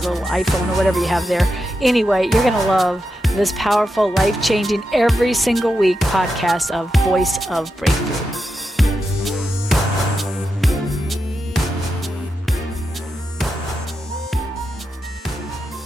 little iPhone or whatever you have there. Anyway, you're going to love this powerful, life changing, every single week podcast of Voice of Breakthrough.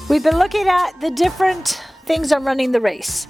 We've been looking at the different things on running the race.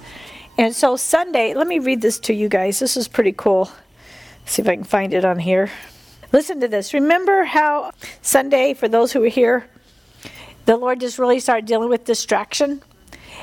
And so Sunday, let me read this to you guys. This is pretty cool. see if I can find it on here. Listen to this. Remember how Sunday, for those who were here, the Lord just really started dealing with distraction?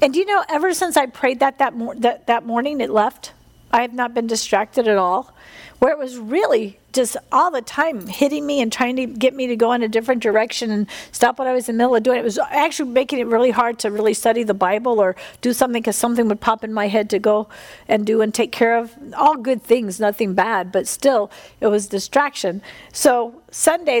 And do you know, ever since I prayed that that, mor- that that morning, it left. I have not been distracted at all. Where it was really just all the time hitting me and trying to get me to go in a different direction and stop what I was in the middle of doing. It was actually making it really hard to really study the Bible or do something because something would pop in my head to go and do and take care of. All good things, nothing bad, but still, it was distraction. So Sunday,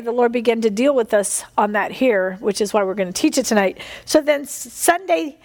the Lord began to deal with us on that here, which is why we're going to teach it tonight. So then Sunday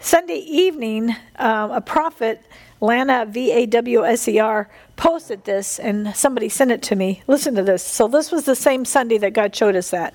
Sunday evening, um, a prophet, Lana V A W S E R, posted this and somebody sent it to me. Listen to this. So, this was the same Sunday that God showed us that.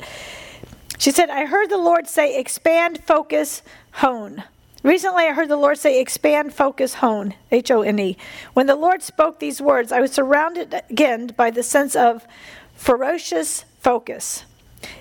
She said, I heard the Lord say, expand, focus, hone. Recently, I heard the Lord say, expand, focus, hone, H O N E. When the Lord spoke these words, I was surrounded again by the sense of ferocious focus.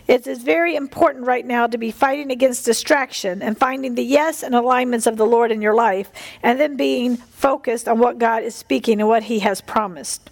It is very important right now to be fighting against distraction and finding the yes and alignments of the Lord in your life, and then being focused on what God is speaking and what He has promised.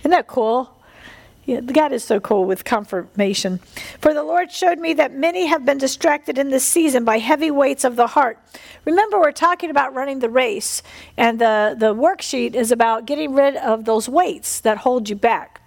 Isn't that cool? Yeah, God is so cool with confirmation. For the Lord showed me that many have been distracted in this season by heavy weights of the heart. Remember, we're talking about running the race, and the, the worksheet is about getting rid of those weights that hold you back.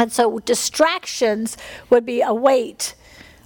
And so distractions would be a weight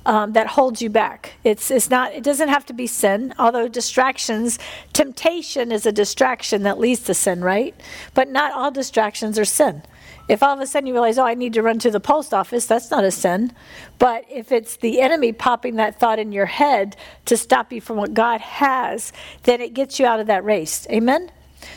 um, that holds you back. It's, it's not, it doesn't have to be sin, although distractions, temptation is a distraction that leads to sin, right? But not all distractions are sin. If all of a sudden you realize, oh, I need to run to the post office, that's not a sin. But if it's the enemy popping that thought in your head to stop you from what God has, then it gets you out of that race. Amen?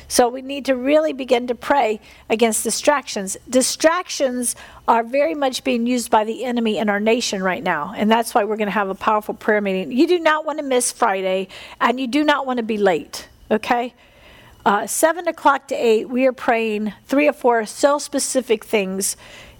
So we need to really begin to pray against distractions. Distractions are very much being used by the enemy in our nation right now, and that's why we're going to have a powerful prayer meeting. You do not want to miss Friday, and you do not want to be late, okay? Uh, 7 o'clock to 8, we are praying three or four so specific things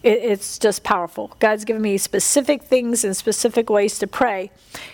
it, it's just powerful. God's given me specific things and specific ways to pray.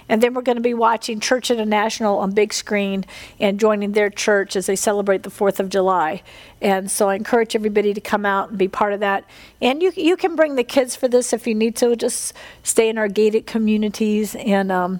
And then we're going to be watching Church International on big screen and joining their church as they celebrate the 4th of July. And so I encourage everybody to come out and be part of that. And you, you can bring the kids for this if you need to. Just stay in our gated communities and um,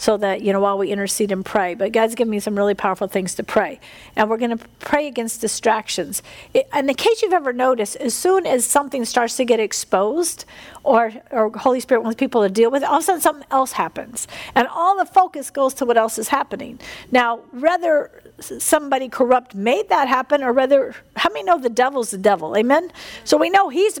so that, you know, while we intercede and pray. But God's given me some really powerful things to pray. And we're going to pray against distractions. It, and in case you've ever noticed, as soon as something starts to get exposed or, or Holy Spirit wants people to deal with it, all of a sudden something else happens. And all the focus goes to what else is happening. Now, whether somebody corrupt made that happen or whether, how many know the devil's the devil? Amen? So we know he's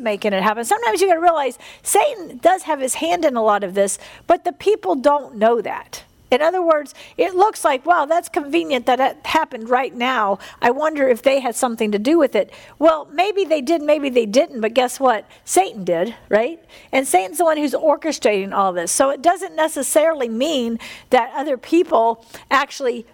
making it happen. Sometimes you got to realize Satan does have his hand in a lot of this, but the people don't know that. In other words, it looks like, wow, that's convenient that it happened right now. I wonder if they had something to do with it. Well, maybe they did, maybe they didn't, but guess what? Satan did, right? And Satan's the one who's orchestrating all this. So it doesn't necessarily mean that other people actually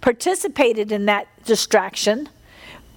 participated in that distraction.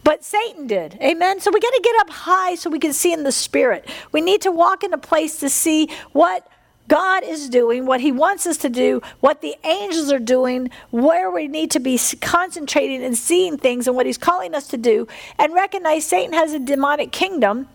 But Satan did. Amen. So we got to get up high so we can see in the spirit. We need to walk in a place to see what God is doing, what He wants us to do, what the angels are doing, where we need to be concentrating and seeing things and what He's calling us to do, and recognize Satan has a demonic kingdom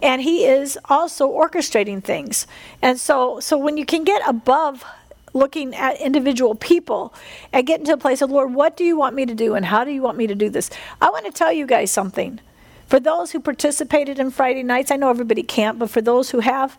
and he is also orchestrating things. And so, so when you can get above looking at individual people and get into a place of, Lord, what do you want me to do and how do you want me to do this? I want to tell you guys something. For those who participated in Friday nights, I know everybody can't, but for those who have,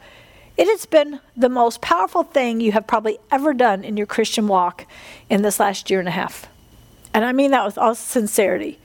it has been the most powerful thing you have probably ever done in your Christian walk in this last year and a half. And I mean that with all sincerity.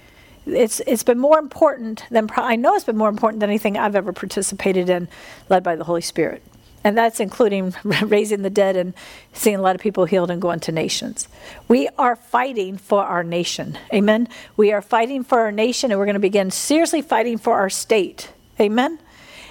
It's, it's been more important than, I know it's been more important than anything I've ever participated in, led by the Holy Spirit. And that's including raising the dead and seeing a lot of people healed and going to nations. We are fighting for our nation. Amen. We are fighting for our nation, and we're going to begin seriously fighting for our state. Amen.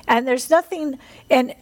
And there's nothing, and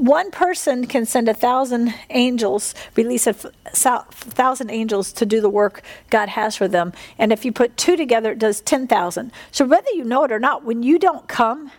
one person can send a thousand angels, release a thousand angels to do the work God has for them. And if you put two together, it does 10,000. So whether you know it or not, when you don't come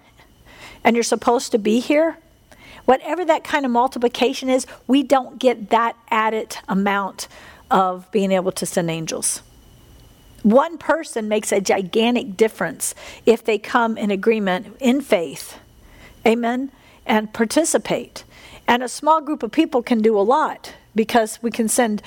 and you're supposed to be here, whatever that kind of multiplication is, we don't get that added amount of being able to send angels. One person makes a gigantic difference if they come in agreement in faith. Amen and participate. And a small group of people can do a lot because we can send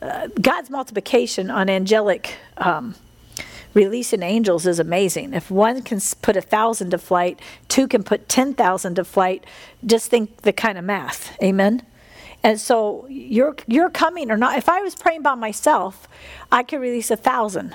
uh, God's multiplication on angelic um, releasing angels is amazing. If one can put a thousand to flight, two can put 10,000 to flight, just think the kind of math. Amen? And so you're, you're coming or not. If I was praying by myself, I could release a thousand.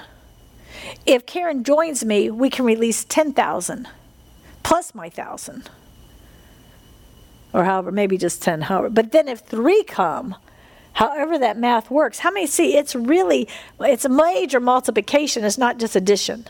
If Karen joins me, we can release 10,000 plus my thousand or however, maybe just 10, however. But then if three come, however that math works, how many see it's really, it's a major multiplication, it's not just addition.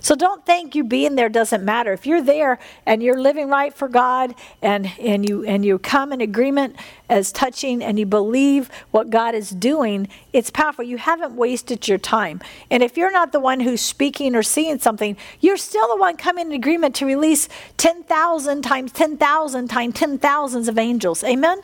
So don't think you being there doesn't matter. If you're there and you're living right for God and, and you and you come in agreement as touching and you believe what God is doing, it's powerful. You haven't wasted your time. And if you're not the one who's speaking or seeing something, you're still the one coming in agreement to release 10,000 times 10,000 times 10,000s of angels. Amen?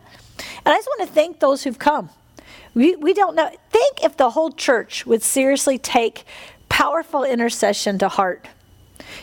And I just want to thank those who've come. We, we don't know. Think if the whole church would seriously take powerful intercession to heart.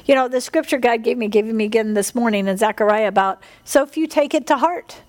You know, the scripture God gave me, gave me again this morning in Zechariah about, so you take it to heart.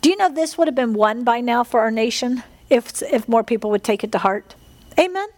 Do you know this would have been won by now for our nation if, if more people would take it to heart? Amen?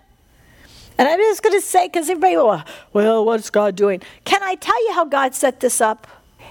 And I'm just going to say, because everybody, well, well, what's God doing? Can I tell you how God set this up?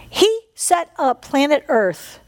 He set up planet Earth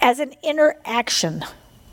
as an interaction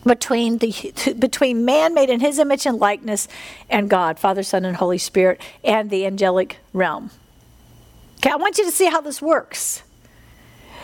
between the between man made in his image and likeness and God, Father, Son, and Holy Spirit, and the angelic realm. Okay, I want you to see how this works.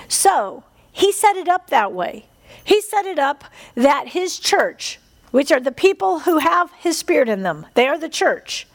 So he set it up that way. He set it up that his church, which are the people who have his spirit in them, they are the church,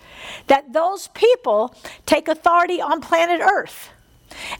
that those people take authority on planet Earth.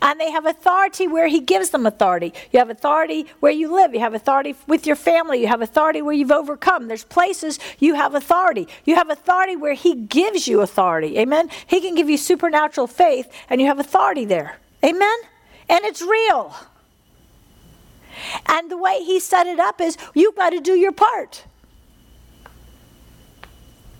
And they have authority where He gives them authority. You have authority where you live. You have authority with your family. You have authority where you've overcome. There's places you have authority. You have authority where He gives you authority. Amen? He can give you supernatural faith, and you have authority there. Amen? And it's real. And the way He set it up is you've got to do your part.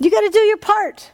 You got to do your part.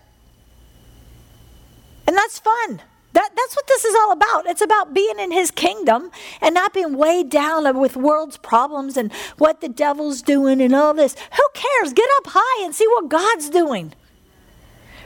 And that's fun. That, that's what this is all about. It's about being in his kingdom and not being weighed down with world's problems and what the devil's doing and all this. Who cares? Get up high and see what God's doing.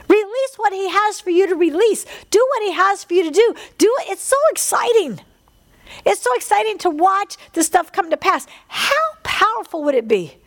Release what he has for you to release. Do what he has for you to do. Do it. It's so exciting. It's so exciting to watch the stuff come to pass. How powerful would it be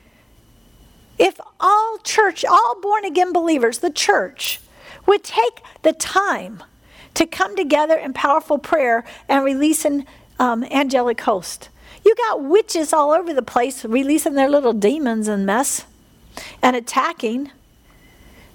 if all church, all born again believers, the church, would take the time to come together in powerful prayer and releasing um, angelic host. You got witches all over the place releasing their little demons and mess and attacking.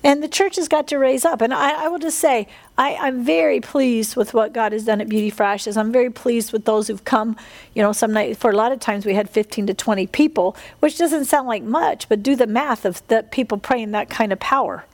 And the church has got to raise up. And I, I will just say, I, am very pleased with what God has done at Beauty for Ashes. I'm very pleased with those who've come. You know, some night for a lot of times we had 15 to 20 people, which doesn't sound like much, but do the math of the people praying that kind of power.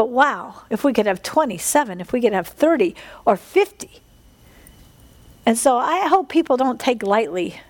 But wow, if we could have 27, if we could have 30 or 50. And so I hope people don't take lightly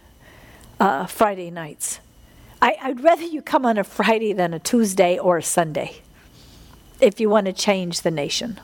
uh, Friday nights. I, I'd rather you come on a Friday than a Tuesday or a Sunday if you want to change the nation.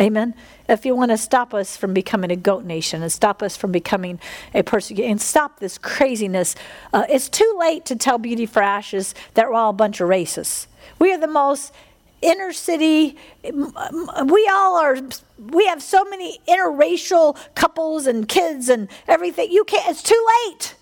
Amen. If you want to stop us from becoming a goat nation and stop us from becoming a persecution and stop this craziness, uh, it's too late to tell Beauty for Ashes that we're all a bunch of racists. We are the most inner city we all are we have so many interracial couples and kids and everything you can't it's too late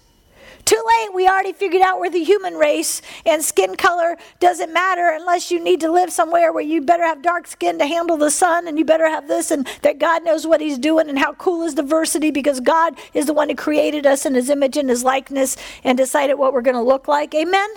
Too late. We already figured out we're the human race, and skin color doesn't matter unless you need to live somewhere where you better have dark skin to handle the sun, and you better have this, and that God knows what He's doing, and how cool is diversity because God is the one who created us in His image and His likeness and decided what we're going to look like. Amen?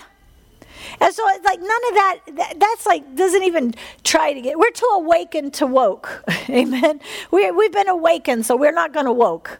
And so it's like none of that, that, that's like doesn't even try to get we're too awakened to woke. Amen. We we've been awakened, so we're not gonna woke.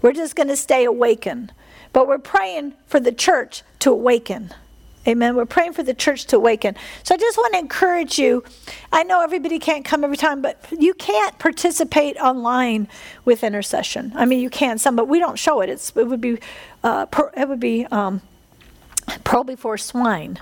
We're just gonna stay awakened. But we're praying for the church to awaken. Amen. We're praying for the church to awaken. So I just want to encourage you. I know everybody can't come every time, but you can't participate online with intercession. I mean, you can some, but we don't show it. It's it would be uh, per, it would be um, pearl before swine.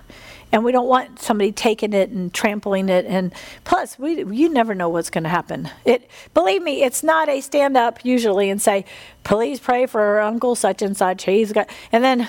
And we don't want somebody taking it and trampling it. And plus we you never know what's going to happen. It believe me it's not a stand up usually and say please pray for uncle such and such. He's got and then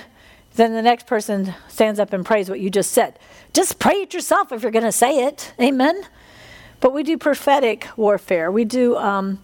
then the next person stands up and prays what you just said. Just pray it yourself if you're going to say it. Amen? But we do prophetic warfare. We do um,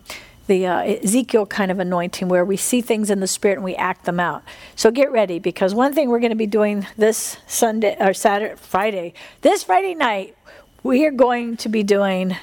the uh, Ezekiel kind of anointing where we see things in the spirit and we act them out. So get ready because one thing we're going to be doing this Sunday or Saturday, Friday, this Friday night, we are going to be doing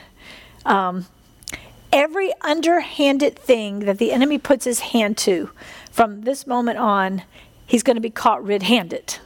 um, every underhanded thing that the enemy puts his hand to. From this moment on, he's going to be caught red handed.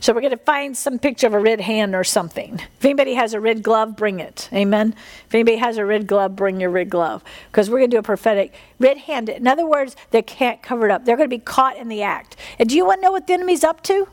So we're going to find some picture of a red hand or something. If anybody has a red glove, bring it. Amen. If anybody has a red glove, bring your red glove. Because we're going to do a prophetic red handed. In other words, they can't cover it up. They're going to be caught in the act. And do you want to know what the enemy's up to?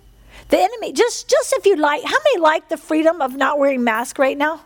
The enemy, just, just if you like, how many like the freedom of not wearing mask right now?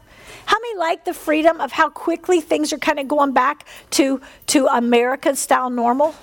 How many like the freedom of how quickly things are kind of going back to, to American style normal?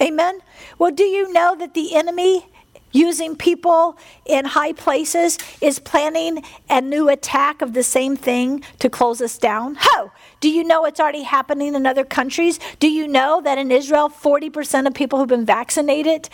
Amen. Well, do you know that the enemy using people in high places is planning a new attack of the same thing to close us down? How? Do you know it's already happening in other countries? Do you know that in Israel, 40% of people who've been vaccinated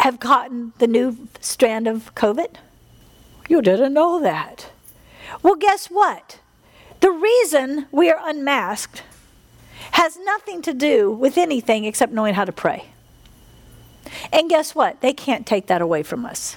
have gotten the new strand of COVID? You didn't know that. Well, guess what? The reason we are unmasked has nothing to do with anything except knowing how to pray. And guess what? They can't take that away from us.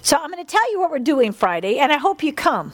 So I'm going to tell you what we're doing Friday, and I hope you come.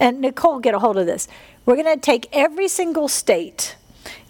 And Nicole, get a hold of this. We're going to take every single state,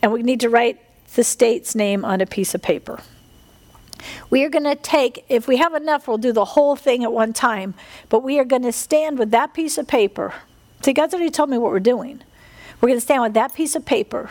and we need to write the state's name on a piece of paper. We are going to take, if we have enough, we'll do the whole thing at one time, but we are going to stand with that piece of paper. See, God's already told me what we're doing. We're going to stand with that piece of paper,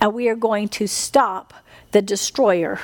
and we are going to stop the destroyer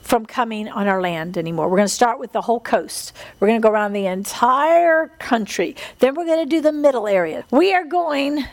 from coming on our land anymore. We're going to start with the whole coast. We're going to go around the entire country. Then we're going to do the middle area. We are going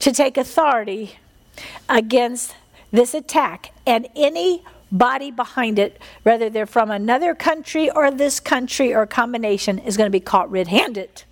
to take authority against this attack and any body behind it, whether they're from another country or this country or combination, is going to be caught red handed.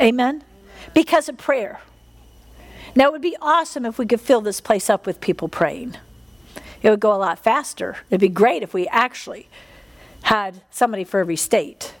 Amen? Because of prayer. Now, it would be awesome if we could fill this place up with people praying it would go a lot faster. It'd be great if we actually had somebody for every state.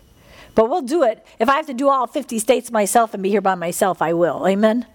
But we'll do it. If I have to do all 50 states myself and be here by myself, I will. Amen?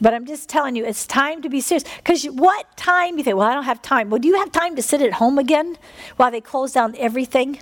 But I'm just telling you, it's time to be serious. Because what time? You think, well, I don't have time. Well, do you have time to sit at home again while they close down everything?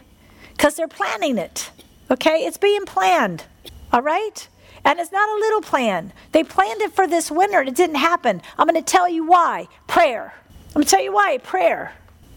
Because they're planning it. Okay? It's being planned. All right? And it's not a little plan. They planned it for this winter and it didn't happen. I'm going to tell you why. Prayer. I'm going to tell you why prayer.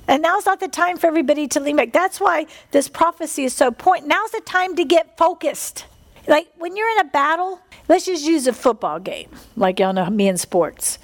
And now's not the time for everybody to lean back. That's why this prophecy is so important. Now's the time to get focused. Like when you're in a battle, let's just use a football game, like y'all know me in sports.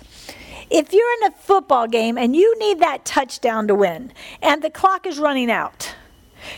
If you're in a football game and you need that touchdown to win, and the clock is running out,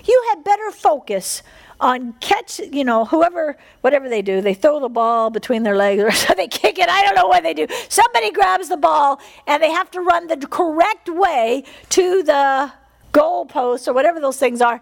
you had better focus on catch, you know, whoever, whatever they do, they throw the ball between their legs or so they kick it. I don't know what they do. Somebody grabs the ball and they have to run the correct way to the goal post or whatever those things are.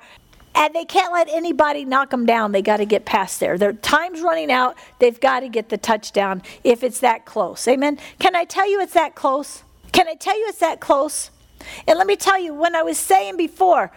And they can't let anybody knock them down. They got to get past there. Their time's running out. They've got to get the touchdown if it's that close. Amen. Can I tell you it's that close? Can I tell you it's that close? And let me tell you, when I was saying before,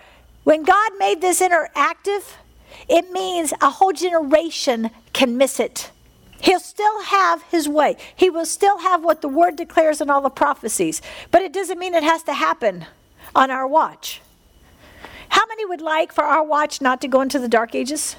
when God made this interactive, it means a whole generation can miss it. He'll still have his way. He will still have what the word declares in all the prophecies. But it doesn't mean it has to happen on our watch. How many would like for our watch not to go into the dark ages?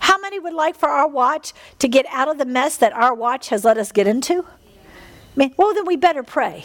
How many would like for our watch to get out of the mess that our watch has let us get into? I mean, well, then we better pray.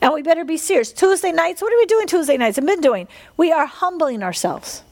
And we better be serious. Tuesday nights, what are we doing Tuesday nights? I've been doing. We are humbling ourselves.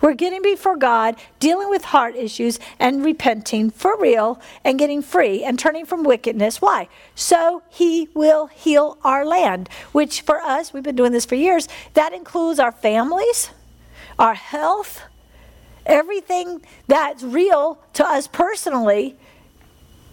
We're getting before God, dealing with heart issues, and repenting for real, and getting free and turning from wickedness. Why? So He will heal our land, which for us, we've been doing this for years, that includes our families, our health, everything that's real to us personally.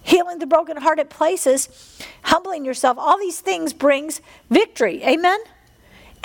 Healing the brokenhearted places, humbling yourself, all these things brings victory. Amen?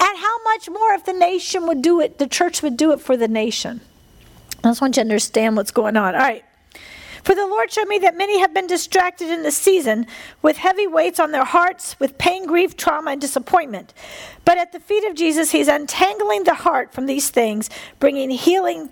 And how much more if the nation would do it, the church would do it for the nation. I just want you to understand what's going on. All right. For the Lord showed me that many have been distracted in the season with heavy weights on their hearts, with pain, grief, trauma, and disappointment. But at the feet of Jesus, He's untangling the heart from these things, bringing healing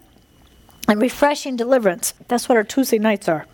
and refreshing deliverance. That's what our Tuesday nights are.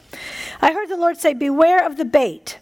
I heard the Lord say, Beware of the bait.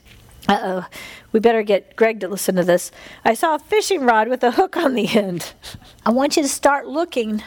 Uh oh. We better get Greg to listen to this. I saw a fishing rod with a hook on the end. I want you to start looking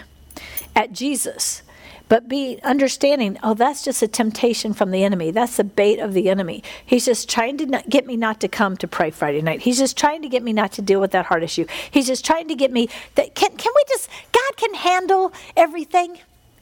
at Jesus, but be understanding, oh, that's just a temptation from the enemy. That's the bait of the enemy. He's just trying to get me not to come to pray Friday night. He's just trying to get me not to deal with that heart issue. He's just trying to get me that can can we just God can handle everything.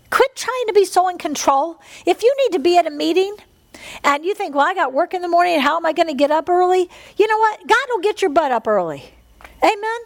Quit trying to be so in control. If you need to be at a meeting, and you think, well, I got work in the morning, and how am I going to get up early? You know what? God will get your butt up early. Amen?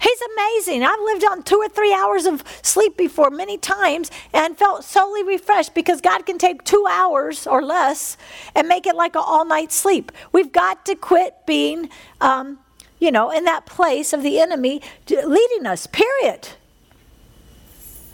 He's amazing. I've lived on two or three hours of sleep before many times and felt solely refreshed because God can take two hours or less and make it like an all night sleep. We've got to quit being, um, you know, in that place of the enemy leading us, period.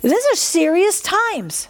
These are serious times.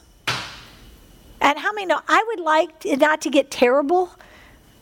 And how many know I would like not to get terrible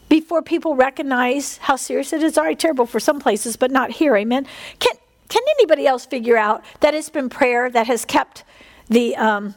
before people recognize how serious it is? Already terrible for some places, but not here. Amen. Can can anybody else figure out that it's been prayer that has kept the um,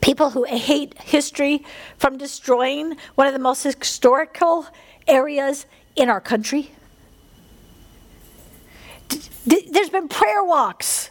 people who hate history from destroying one of the most historical areas in our country? There's been prayer walks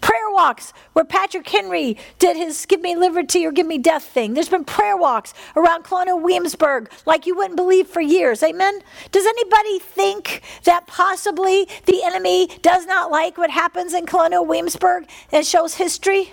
prayer walks where Patrick Henry did his give me liberty or give me death thing. There's been prayer walks around Colonial Williamsburg like you wouldn't believe for years. Amen? Does anybody think that possibly the enemy does not like what happens in Colonial Williamsburg and shows history?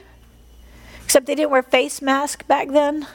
Except they didn't wear face masks back then.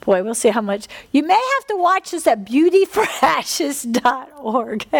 Boy, we'll see how much. You may have to watch this at beautyforashes.org.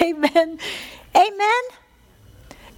Amen. Amen.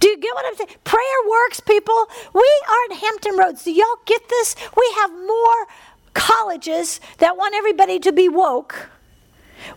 Do you get what I'm saying? Prayer works, people. We are in Hampton Roads. Do y'all get this? We have more colleges that want everybody to be woke.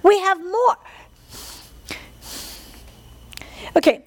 We have more. Okay.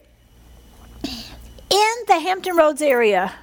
In the Hampton Roads area,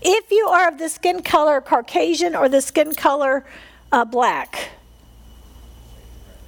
if you are of the skin color Caucasian or the skin color uh, black,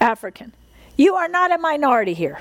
African, you are not a minority here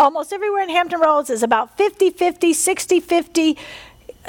almost everywhere in Hampton Roads is about 50 50, 60 50.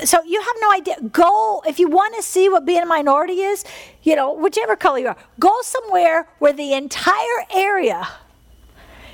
So you have no idea. Go, if you want to see what being a minority is, you know, whichever color you are, go somewhere where the entire area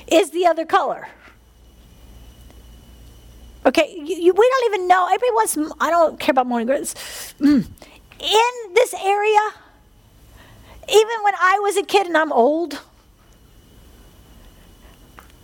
is the other color. Okay, you, you, we don't even know. Everybody wants, I don't care about morning. Mm. In this area, even when I was a kid and I'm old,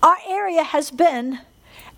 our area has been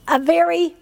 a very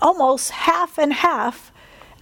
almost half and half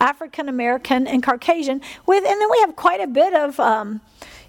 African American and Caucasian with, and then we have quite a bit of, um,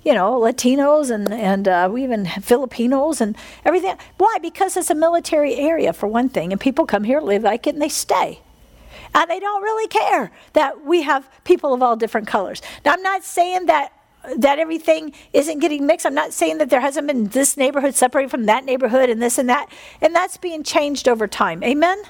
you know, Latinos and and uh, we even Filipinos and everything. Why? Because it's a military area for one thing, and people come here, live like it, and they stay. And they don't really care that we have people of all different colors. Now, I'm not saying that that everything isn't getting mixed. I'm not saying that there hasn't been this neighborhood separated from that neighborhood and this and that, and that's being changed over time. Amen?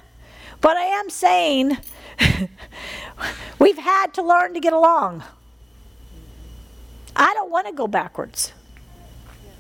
But I am saying we've had to learn to get along. I don't want to go backwards.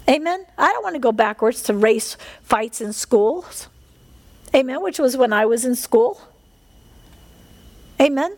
Amen? I don't want to go backwards to race fights in schools. Amen? Which was when I was in school. Amen?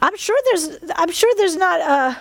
I'm sure there's I'm sure there's not a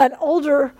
an older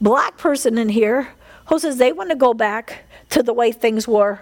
black person in here who says they want to go back to the way things were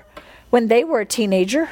when they were a teenager.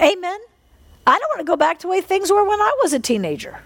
Amen. I don't want to go back to the way things were when I was a teenager.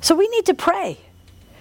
So we need to pray.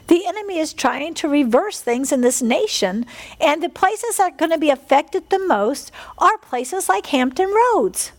The enemy is trying to reverse things in this nation, and the places that are going to be affected the most are places like Hampton Roads.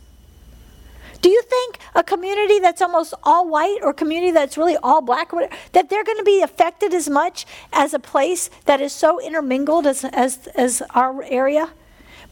Do you think a community that's almost all white or community that's really all black, that they're going to be affected as much as a place that is so intermingled as, as, as our area?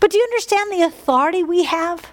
But do you understand the authority we have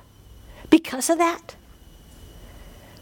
because of that?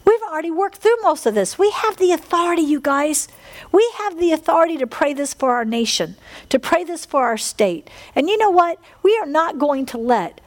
We've already worked through most of this. We have the authority, you guys. We have the authority to pray this for our nation, to pray this for our state. And you know what? We are not going to let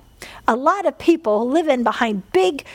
a lot of people living behind big,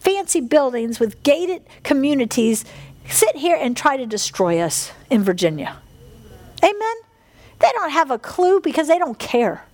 fancy buildings with gated communities sit here and try to destroy us in Virginia. Amen? They don't have a clue because they don't care.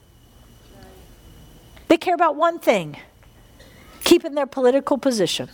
They care about one thing keeping their political position.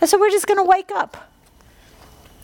And so we're just going to wake up.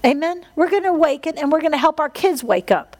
Amen? We're going to awaken and we're going to help our kids wake up.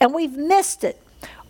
And we've missed it.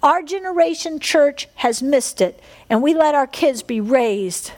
Our generation church has missed it. And we let our kids be raised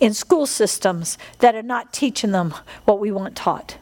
in school systems that are not teaching them what we want taught.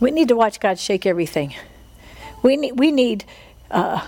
We need to watch God shake everything. We need, we need uh,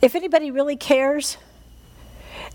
if anybody really cares,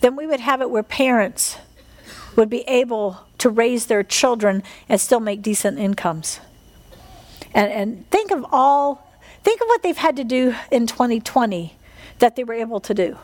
then we would have it where parents would be able to raise their children and still make decent incomes. And, and think of all, think of what they've had to do in 2020 that they were able to do.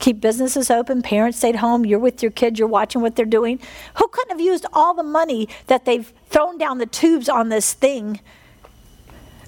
Keep businesses open, parents stayed home, you're with your kids, you're watching what they're doing. Who couldn't have used all the money that they've thrown down the tubes on this thing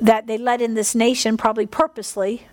that they let in this nation, probably purposely?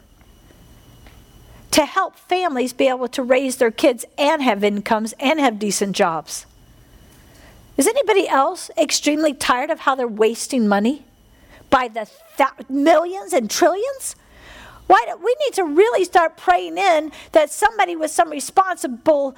to help families be able to raise their kids and have incomes and have decent jobs. Is anybody else extremely tired of how they're wasting money by the th- millions and trillions? Why do, we need to really start praying in that somebody with some responsible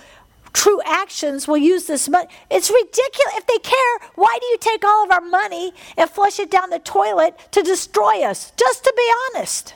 true actions will use this money. It's ridiculous. If they care, why do you take all of our money and flush it down the toilet to destroy us? Just to be honest.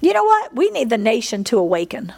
You know what? We need the nation to awaken.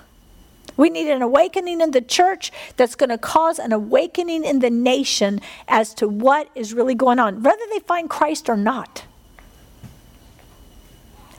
We need an awakening in the church that's going to cause an awakening in the nation as to what is really going on, whether they find Christ or not.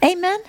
Amen?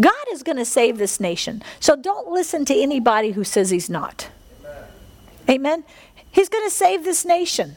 God is going to save this nation. So don't listen to anybody who says he's not. Amen? Amen? He's going to save this nation.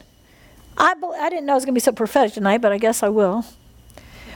I, I didn't know I was going to be so prophetic tonight, but I guess I will.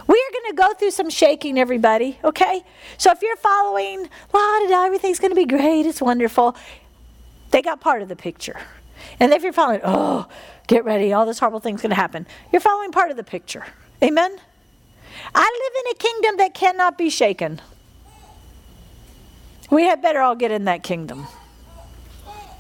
We are going to go through some shaking, everybody, okay? So if you're following, la da da, everything's going to be great, it's wonderful, they got part of the picture. And if you're following, oh, get ready, all this horrible thing's going to happen, you're following part of the picture. Amen? I live in a kingdom that cannot be shaken. We had better all get in that kingdom.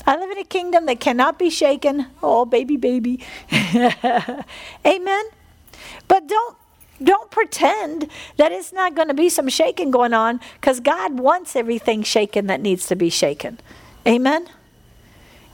I live in a kingdom that cannot be shaken. Oh, baby, baby. Amen? But don't don't pretend that it's not going to be some shaking going on because God wants everything shaken that needs to be shaken. Amen?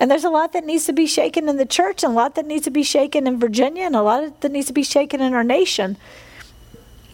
And there's a lot that needs to be shaken in the church, and a lot that needs to be shaken in Virginia, and a lot that needs to be shaken in our nation.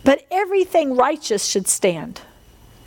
But everything righteous should stand.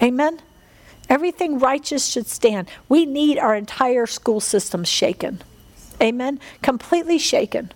Amen? Everything righteous should stand. We need our entire school system shaken. Amen? Completely shaken.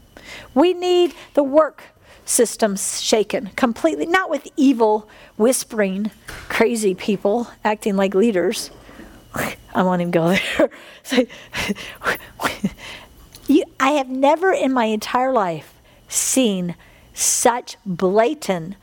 We need the work systems shaken completely, not with evil, whispering, crazy people acting like leaders. I won't even go there. you, I have never in my entire life seen such blatant,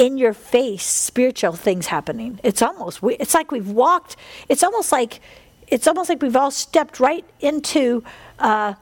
in your face spiritual things happening. It's almost, it's like we've walked, it's almost like, it's almost like we've all stepped right into, uh,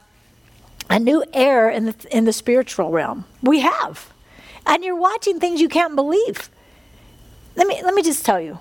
a new era in the, in the spiritual realm. We have. And you're watching things you can't believe. Let me, let me just tell you.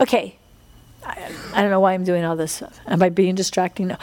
Okay, I, I don't know why I'm doing all this. Am I being distracting? No.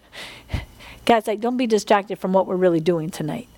Guys, like, don't be distracted from what we're really doing tonight.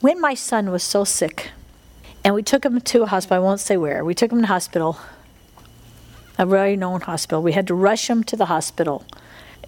When my son was so sick, and we took him to a hospital, I won't say where, we took him to hospital, a very known hospital. We had to rush him to the hospital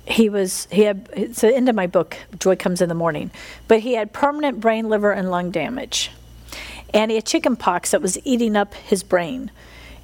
he was he had it's the end of my book joy comes in the morning but he had permanent brain liver and lung damage. And he had chicken pox that was eating up his brain.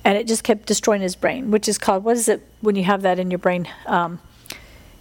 And it just kept destroying his brain, which is called, what is it when you have that in your brain? Um,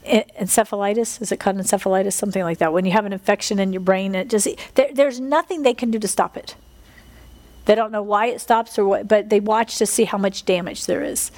encephalitis? Is it called encephalitis? Something like that. When you have an infection in your brain it just there, there's nothing they can do to stop it. They don't know why it stops or what but they watch to see how much damage there is.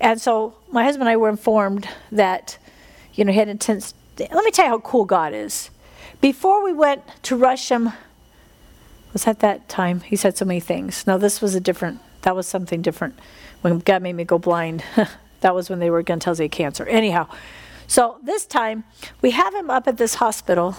And so my husband and i were informed that you know he had intense let me tell you how cool god is before we went to rush him was that that time he said so many things no this was a different that was something different when god made me go blind that was when they were going to tell us he had cancer anyhow so this time we have him up at this hospital,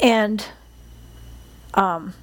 and um,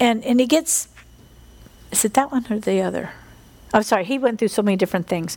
and and he gets. Is it that one or the other? I'm sorry. He went through so many different things.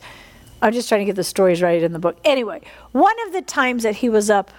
I'm just trying to get the stories right in the book. Anyway, one of the times that he was up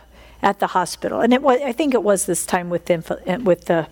at the hospital, and it was I think it was this time with the with the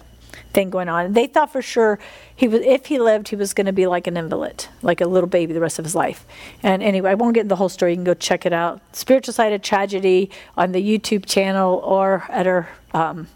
thing going on. They thought for sure he was, if he lived, he was going to be like an invalid, like a little baby the rest of his life. And anyway, I won't get the whole story. You can go check it out. Spiritual Side of Tragedy on the YouTube channel or at our, um,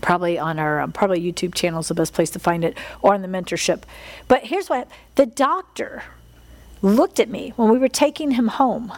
probably on our, um, probably YouTube channel is the best place to find it, or on the mentorship. But here's what the doctor looked at me when we were taking him home.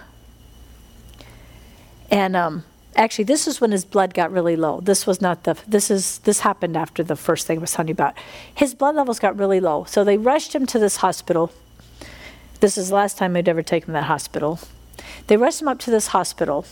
And um, actually this is when his blood got really low. This was not the this is this happened after the first thing I was telling you about. His blood levels got really low. So they rushed him to this hospital. This is the last time i'd ever taken him to that hospital. They rushed him up to this hospital.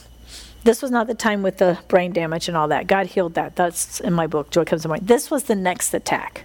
This was not the time with the brain damage and all that. God healed that. That's in my book joy comes to mind this was the next attack.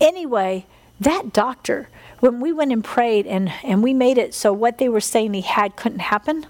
Anyway that doctor when we went and prayed and, and we made it so what they were saying he had couldn't happen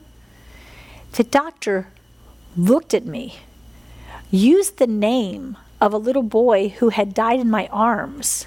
the doctor looked at me, used the name of a little boy who had died in my arms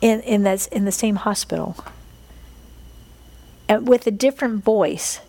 in, in, this, in the same hospital, and with a different voice,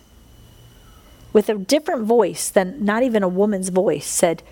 with a different voice than not even a woman's voice, said,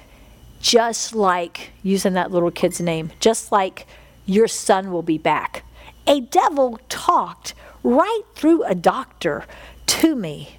just like, using that little kid's name, just like your son will be back. A devil talked right through a doctor to me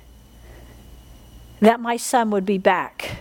that my son would be back.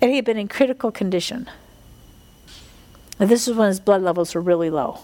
And he had been in critical condition. And this is when his blood levels were really low.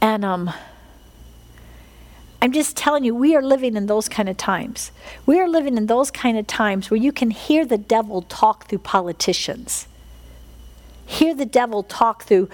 And um, I'm just telling you, we are living in those kind of times. We are living in those kind of times where you can hear the devil talk through politicians, hear the devil talk through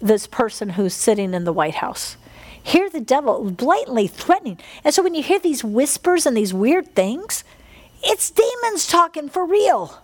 this person who's sitting in the White House. Hear the devil blatantly threatening. And so when you hear these whispers and these weird things, it's demons talking for real.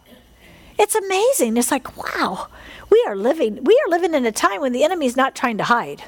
It's amazing. It's like, wow, we are living we are living in a time when the enemy's not trying to hide.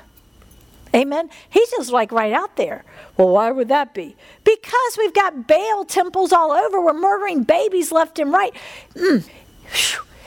Amen. He's just like right out there. Well, why would that be? Because we've got Baal temples all over. We're murdering babies left and right. Mm.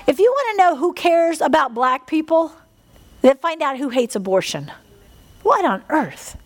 If you want to know who cares about black people, then find out who hates abortion. What on earth?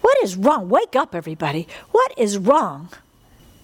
What is wrong? Wake up, everybody. What is wrong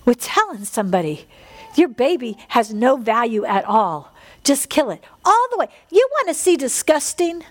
with telling somebody your baby has no value at all? Just kill it. All the way. You want to see disgusting?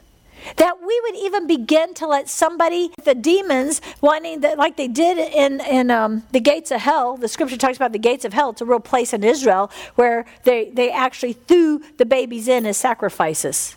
That we would even begin to let somebody, the demons, wanting that, like they did in in um, the gates of hell. The scripture talks about the gates of hell. It's a real place in Israel where they they actually threw the babies in as sacrifices,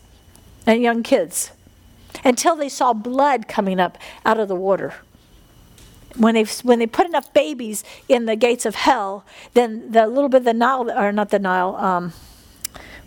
and young kids until they saw blood coming up out of the water. When they, when they put enough babies in the gates of hell, then the little bit of the Nile, or not the Nile, um,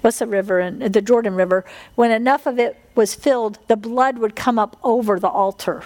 what's the river, and the Jordan River, when enough of it was filled, the blood would come up over the altar.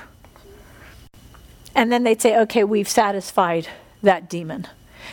And then they'd say, okay, we've satisfied that demon.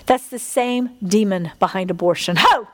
That's the same demon behind abortion. Ho!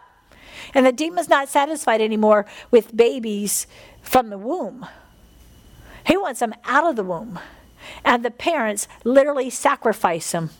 And the demon's not satisfied anymore with babies from the womb. He wants them out of the womb. And the parents literally sacrifice them.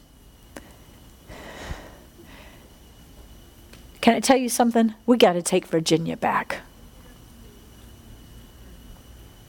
Can I tell you something? We got to take Virginia back.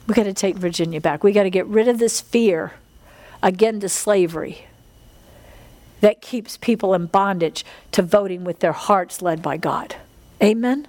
We got to take Virginia back. We got to get rid of this fear again to slavery that keeps people in bondage to voting with their hearts led by God. Amen?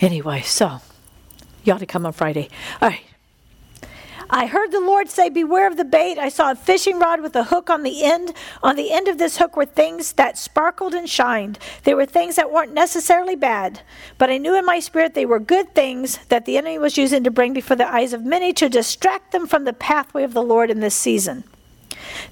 Anyway, so you ought to come on Friday. All right. I heard the Lord say, Beware of the bait. I saw a fishing rod with a hook on the end. On the end of this hook were things that sparkled and shined. They were things that weren't necessarily bad, but I knew in my spirit they were good things that the enemy was using to bring before the eyes of many to distract them from the pathway of the Lord in this season.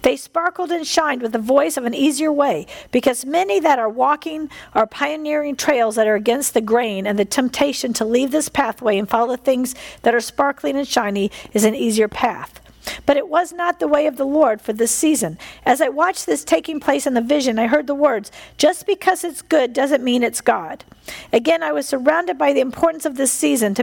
They sparkled and shined with the voice of an easier way, because many that are walking are pioneering trails that are against the grain, and the temptation to leave this pathway and follow things that are sparkling and shiny is an easier path. But it was not the way of the Lord for this season. As I watched this taking place in the vision, I heard the words, Just because it's good doesn't mean it's God. Again, I was surrounded by the importance of this season to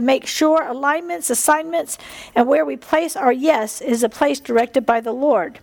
make sure alignments, assignments, and where we place our yes is a place directed by the Lord.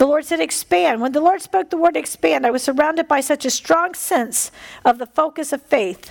The Lord said, expand. When the Lord spoke the word expand, I was surrounded by such a strong sense of the focus of faith.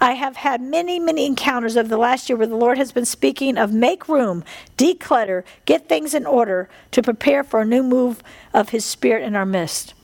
I have had many, many encounters over the last year where the Lord has been speaking of make room, declutter, get things in order to prepare for a new move of His Spirit in our midst.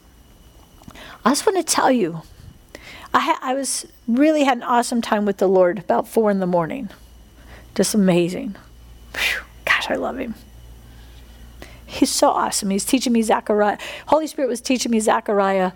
I just want to tell you, I, ha- I was really had an awesome time with the Lord about four in the morning. Just amazing. Whew, gosh, I love Him. He's so awesome. He's teaching me Zechariah. Holy Spirit was teaching me Zechariah.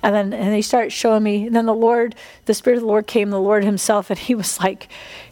And then and he started showing me. And then the Lord, the Spirit of the Lord came, the Lord himself, and he was like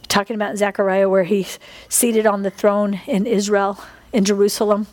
talking about Zechariah where he's seated on the throne in Israel, in Jerusalem.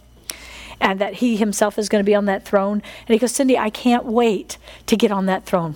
And that he himself is going to be on that throne. And he goes, Cindy, I can't wait to get on that throne.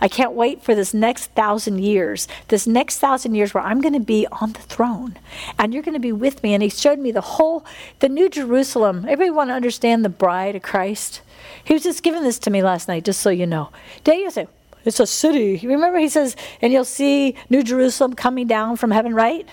I can't wait for this next thousand years, this next thousand years where I'm going to be on the throne and you're going to be with me. And he showed me the whole, the New Jerusalem. Everybody want to understand the bride of Christ? He was just giving this to me last night, just so you know. Daniel say, it's a city. Remember, he says, and you'll see New Jerusalem coming down from heaven, right?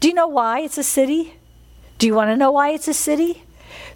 Do you know why it's a city? Do you want to know why it's a city?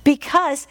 Because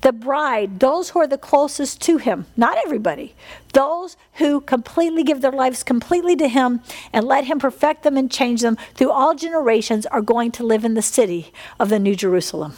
the bride, those who are the closest to him, not everybody, those who completely give their lives completely to him and let him perfect them and change them through all generations are going to live in the city of the New Jerusalem.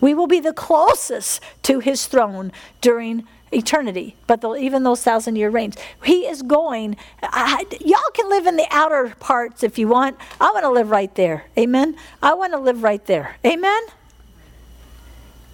We will be the closest to his throne during eternity, but even those thousand year reigns. He is going, I, y'all can live in the outer parts if you want. I want to live right there. Amen. I want to live right there. Amen.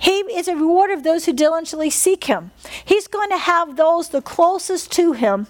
He is a rewarder of those who diligently seek him. He's going to have those the closest to him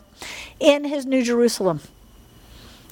in his New Jerusalem.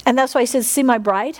And that's why he says, See my bride?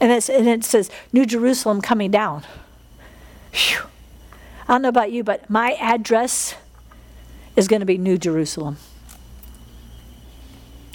And, and it says, New Jerusalem coming down. Whew. I don't know about you, but my address is going to be New Jerusalem.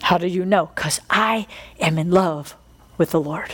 How do you know? Because I am in love with the Lord.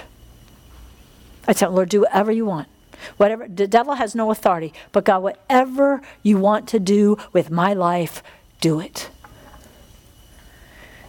I tell the Lord, do whatever you want. Whatever the devil has no authority, but God, whatever you want to do with my life, do it.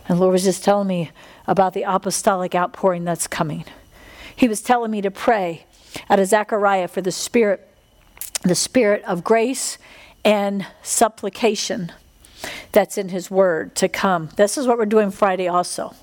And Lord was just telling me about the apostolic outpouring that's coming. He was telling me to pray out of Zechariah for the spirit, the spirit of grace and supplication that's in his word to come. This is what we're doing Friday also.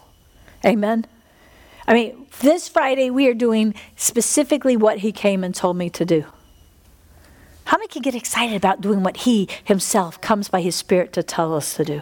Amen. I mean, this Friday we are doing specifically what he came and told me to do. How many can get excited about doing what he himself comes by his spirit to tell us to do?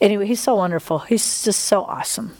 Anyway, he's so wonderful. He's just so awesome.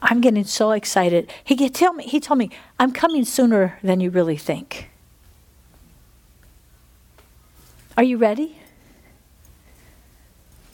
I'm getting so excited. He tell me he told me, I'm coming sooner than you really think. Are you ready?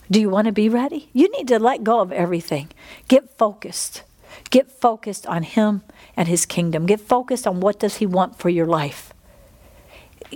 Do you want to be ready? You need to let go of everything. Get focused. Get focused on him and his kingdom. Get focused on what does he want for your life.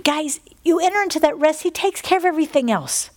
Guys, you enter into that rest, he takes care of everything else.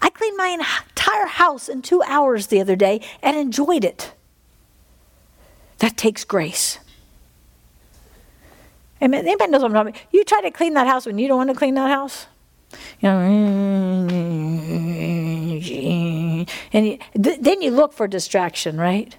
I cleaned my entire house in 2 hours the other day and enjoyed it. That takes grace. Amen. Anybody knows what I'm talking about? You try to clean that house when you don't want to clean that house. You know, and you, then you look for distraction, right?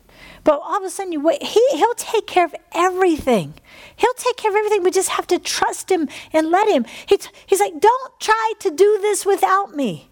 But all of a sudden, you wait. He, he'll take care of everything. He'll take care of everything. We just have to trust him and let him. He, he's like, don't try to do this without me.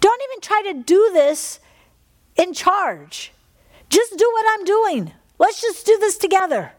Don't even try to do this in charge. Just do what I'm doing. Let's just do this together.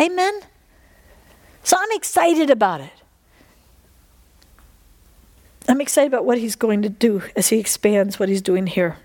Amen? So I'm excited about it. I'm excited about what he's going to do as he expands what he's doing here.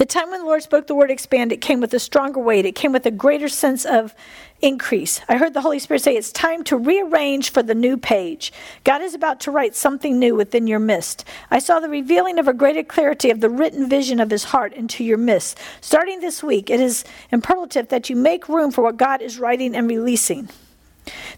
The time when the Lord spoke the word expand, it came with a stronger weight. It came with a greater sense of increase. I heard the Holy Spirit say it's time to rearrange for the new page. God is about to write something new within your midst. I saw the revealing of a greater clarity of the written vision of his heart into your midst. Starting this week, it is imperative that you make room for what God is writing and releasing.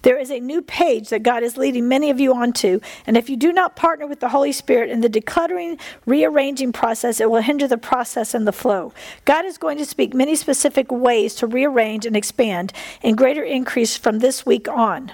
There is a new page that God is leading many of you onto, and if you do not partner with the Holy Spirit in the decluttering, rearranging process, it will hinder the process and the flow. God is going to speak many specific ways to rearrange and expand in greater increase from this week on.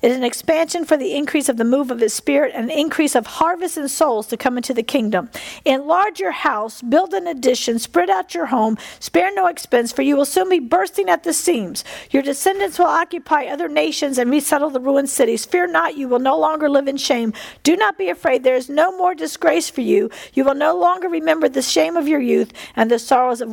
It is an expansion for the increase of the move of His Spirit and increase of harvest and souls to come into the kingdom. Enlarge your house, build an addition, spread out your home, spare no expense, for you will soon be bursting at the seams. Your descendants will occupy other nations and resettle the ruined cities. Fear not, you will no longer live in shame. Do not be afraid, there is no more disgrace for you. You will no longer remember the shame of your youth and the sorrows of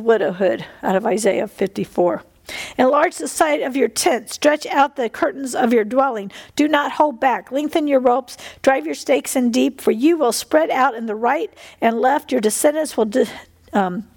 widowhood. Out of Isaiah 54. Enlarge the site of your tent. Stretch out the curtains of your dwelling. Do not hold back. Lengthen your ropes. Drive your stakes in deep, for you will spread out in the right and left. Your descendants will. De- um,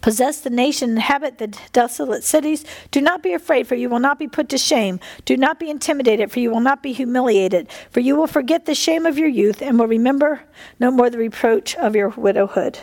possess the nation, inhabit the desolate cities. Do not be afraid, for you will not be put to shame. Do not be intimidated, for you will not be humiliated. For you will forget the shame of your youth and will remember no more the reproach of your widowhood.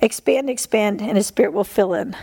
Expand, expand, and his spirit will fill in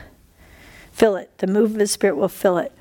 fill it. The move of the Spirit will fill it.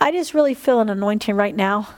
I just really feel an anointing right now.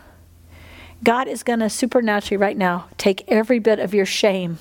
God is going to supernaturally, right now, take every bit of your shame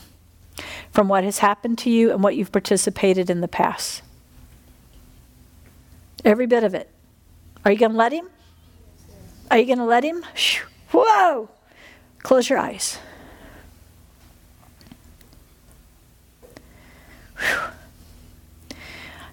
from what has happened to you and what you've participated in the past. Every bit of it. Are you going to let Him? Are you going to let Him? Whoa! Close your eyes. Whew.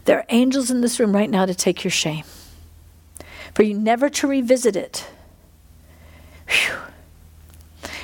There are angels in this room right now to take your shame, for you never to revisit it. Whew.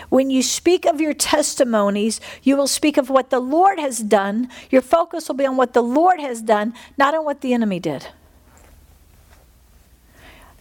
When you speak of your testimonies, you will speak of what the Lord has done. Your focus will be on what the Lord has done, not on what the enemy did.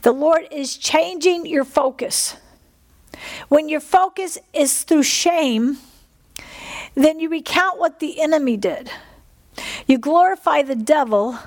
The Lord is changing your focus. When your focus is through shame, then you recount what the enemy did. You glorify the devil,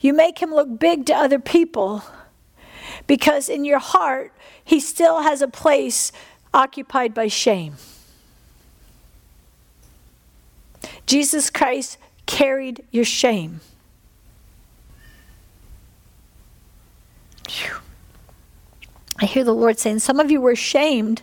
you make him look big to other people because in your heart, he still has a place occupied by shame. Jesus Christ carried your shame. I hear the Lord saying, Some of you were shamed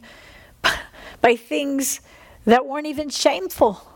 by things that weren't even shameful.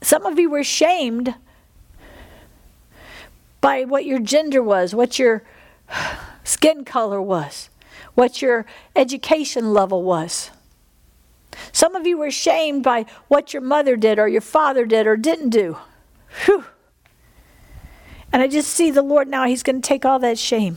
Some of you were shamed by what your gender was, what your skin color was, what your education level was. Some of you were shamed by what your mother did or your father did or didn't do. Whew. And I just see the Lord now, He's going to take all that shame.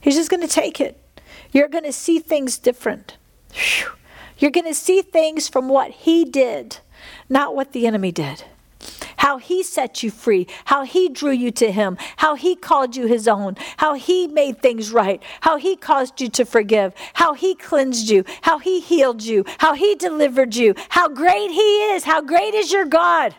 He's just going to take it. You're going to see things different. Whew. You're going to see things from what He did not what the enemy did. How he set you free, how he drew you to him, how he called you his own, how he made things right, how he caused you to forgive, how he cleansed you, how he healed you, how he delivered you, how great he is, how great is your God.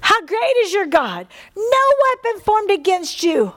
How great is your God? No weapon formed against you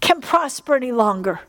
can prosper any longer.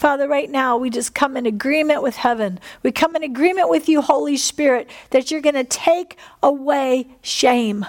Father, right now, we just come in agreement with heaven. We come in agreement with you, Holy Spirit, that you're going to take away shame.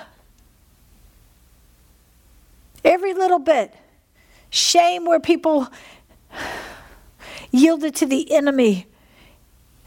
Every little bit. Shame where people yielded to the enemy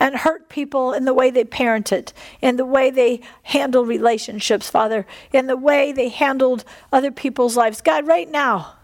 and hurt people in the way they parented, in the way they handled relationships, Father, in the way they handled other people's lives. God, right now,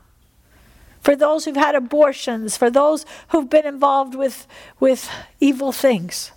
for those who've had abortions, for those who've been involved with, with evil things.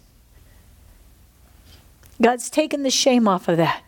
God's taken the shame off of that.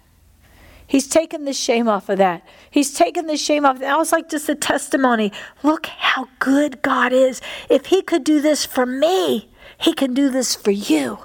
He's taken the shame off of that. He's taken the shame off. That was like just a testimony. Look how good God is. If He could do this for me, He can do this for you.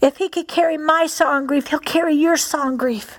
If He could carry my song grief, He'll carry your song grief.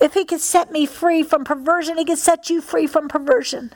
If He could set me free from perversion, He could set you free from perversion.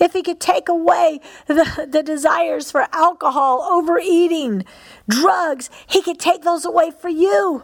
If he could take away the, the desires for alcohol, overeating, drugs, he could take those away for you.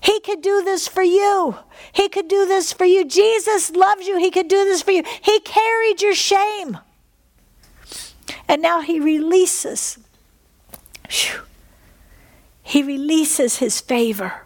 He could do this for you. He could do this for you. Jesus loves you. He could do this for you. He carried your shame. And now he releases. Whew, he releases his favor.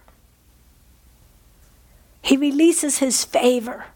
He releases his favor.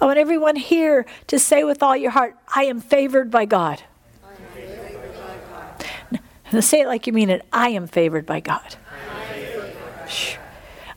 I want everyone here to say with all your heart, I am favored by God. Now say it like you mean it. I am favored by God.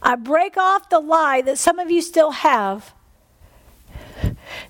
I break off the lie that some of you still have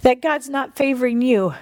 that God's not favoring you.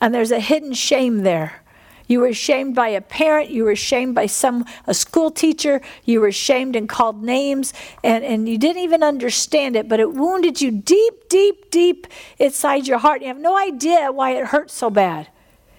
And there's a hidden shame there. You were shamed by a parent, you were shamed by some a school teacher, you were shamed and called names, and, and you didn't even understand it, but it wounded you deep, deep, deep inside your heart. You have no idea why it hurt so bad.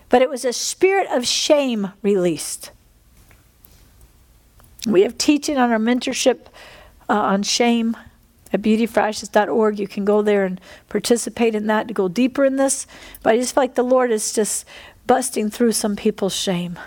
But it was a spirit of shame released. We have teaching on our mentorship uh, on shame at beautyforashes.org. You can go there and participate in that to go deeper in this. But I just feel like the Lord is just busting through some people's shame.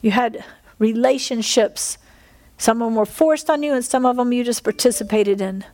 You had relationships. Some of them were forced on you, and some of them you just participated in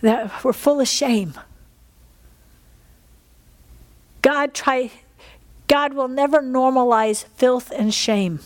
that were full of shame. God try God will never normalize filth and shame.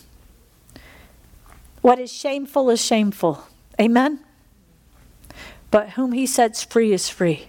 What is shameful is shameful. Amen. But whom he sets free is free.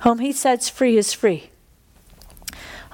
Whom he sets free is free.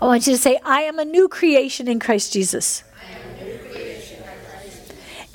I want you to say, I am a new creation in Christ Jesus.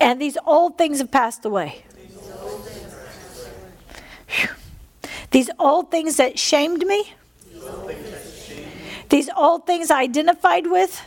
And these old things have passed away. These old things that shamed me, these old things I identified with,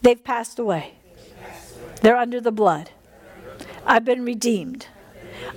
they've passed away. They're under the blood. I've been redeemed.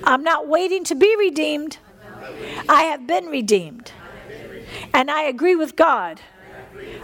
I'm not waiting to be redeemed. I have been redeemed. And I agree with God.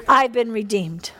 I've been redeemed.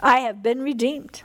I have been redeemed.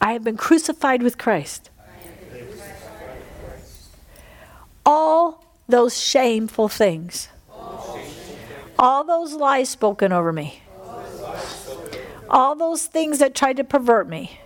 I have been crucified with Christ. All those shameful things, all those lies spoken over me, all those things that tried to pervert me,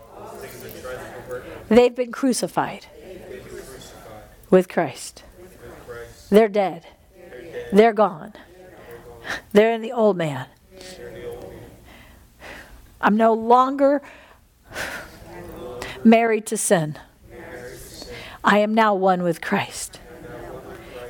they've been crucified with Christ. They're dead. They're gone. They're in the old man. I'm no longer married to sin. I am now one with Christ.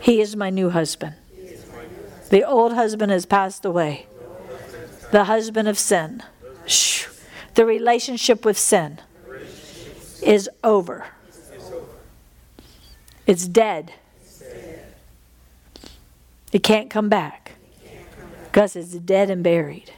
He is my new husband. The old husband has passed away. The husband of sin. The relationship with sin is over. It's dead. It can't come back because it's dead and buried.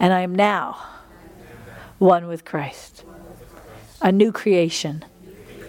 And I am now one with Christ a new creation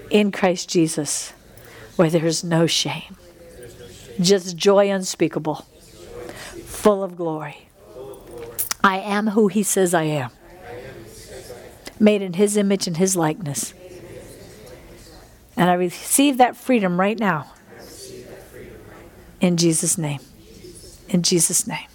in Christ Jesus where there is no shame, just joy unspeakable, full of glory. I am who He says I am, made in His image and His likeness. And I receive that freedom right now. In Jesus' name. In Jesus' name.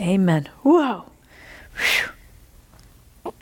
Amen. Whoa. Whew.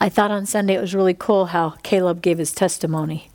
I thought on Sunday it was really cool how Caleb gave his testimony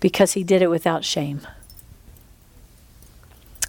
because he did it without shame.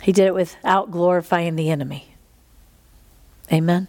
He did it without glorifying the enemy. Amen.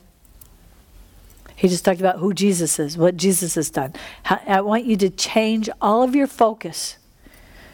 He just talked about who Jesus is, what Jesus has done. I want you to change all of your focus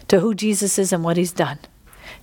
to who Jesus is and what he's done.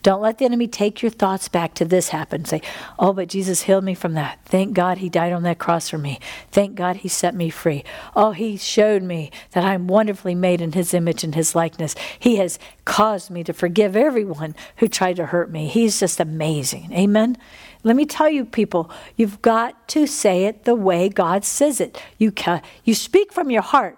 Don't let the enemy take your thoughts back to this happen. Say, oh, but Jesus healed me from that. Thank God he died on that cross for me. Thank God he set me free. Oh, he showed me that I'm wonderfully made in his image and his likeness. He has caused me to forgive everyone who tried to hurt me. He's just amazing. Amen. Let me tell you, people, you've got to say it the way God says it. You, ca- you speak from your heart.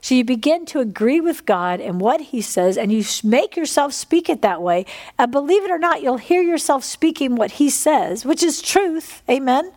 So you begin to agree with God and what He says, and you make yourself speak it that way. And believe it or not, you'll hear yourself speaking what He says, which is truth. Amen.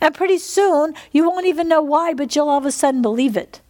And pretty soon, you won't even know why, but you'll all of a sudden believe it.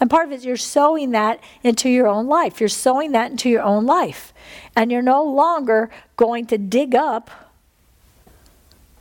And part of it is you're sowing that into your own life. You're sowing that into your own life. And you're no longer going to dig up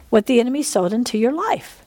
what the enemy sowed into your life.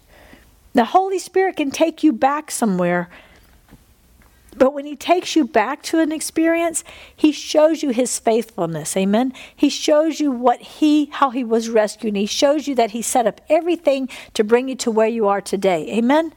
The Holy Spirit can take you back somewhere. But when he takes you back to an experience, he shows you his faithfulness. Amen. He shows you what he how he was rescued. He shows you that he set up everything to bring you to where you are today. Amen.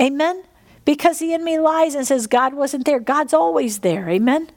Amen. Because the enemy lies and says God wasn't there. God's always there. Amen.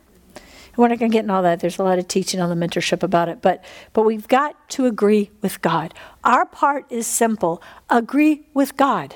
We're not going to get in all that. There's a lot of teaching on the mentorship about it, but but we've got to agree with God. Our part is simple. Agree with God.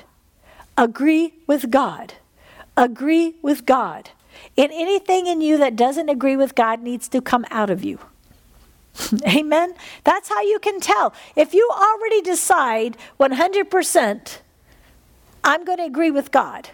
Agree with God. Agree with God. And anything in you that doesn't agree with God needs to come out of you. Amen. That's how you can tell. If you already decide 100%, I'm going to agree with God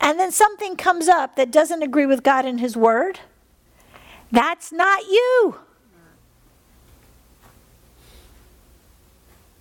and then something comes up that doesn't agree with God and His Word, that's not you.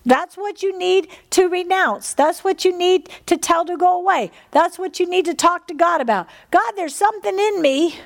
That's what you need to renounce. That's what you need to tell to go away. That's what you need to talk to God about. God, there's something in me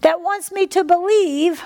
that wants me to believe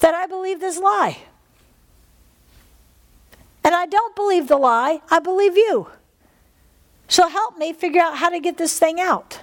that I believe this lie. And I don't believe the lie, I believe you. So help me figure out how to get this thing out.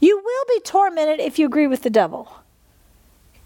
You will be tormented if you agree with the devil.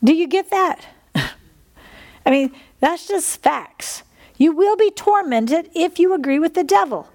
Do you get that? I mean, that's just facts. You will be tormented if you agree with the devil.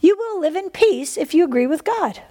You will live in peace if you agree with God.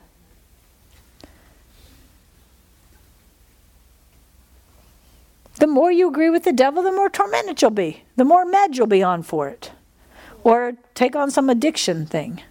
The more you agree with the devil, the more tormented you'll be, the more mad you'll be on for it or take on some addiction thing.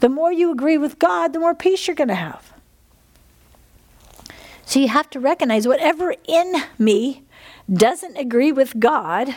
The more you agree with God, the more peace you're going to have. So you have to recognize whatever in me doesn't agree with God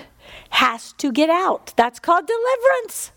has to get out. That's called deliverance.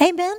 Amen.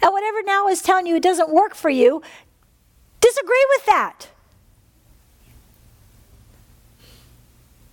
And whatever now is telling you it doesn't work for you, disagree with that.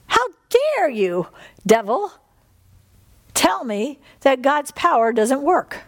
How dare you, devil? Tell me that God's power doesn't work?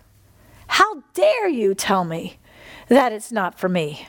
How dare you tell me that it's not for me?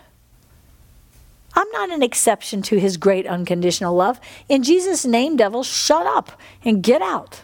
I'm not an exception to his great unconditional love. In Jesus' name, devil, shut up and get out.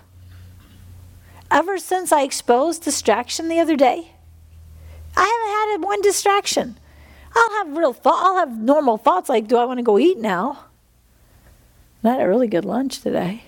Ever since I exposed distraction the other day, I haven't had one distraction. I'll have real thought. I'll have normal thoughts like, "Do I want to go eat now?" I had a really good lunch today.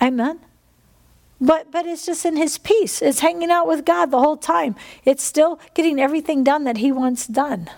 Amen. But but it's just in his peace. It's hanging out with God the whole time. It's still getting everything done that he wants done.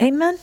Amen.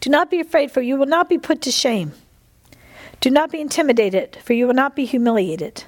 Do not be afraid, for you will not be put to shame. Do not be intimidated, for you will not be humiliated.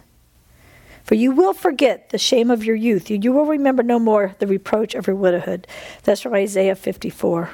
For you will forget the shame of your youth. You will remember no more the reproach of your widowhood. That's from Isaiah 54.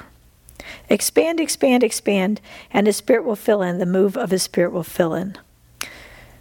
Expand, expand, expand, and his spirit will fill in. The move of his spirit will fill in.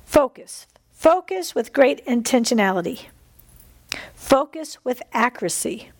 Focus. Focus with great intentionality. Focus with accuracy.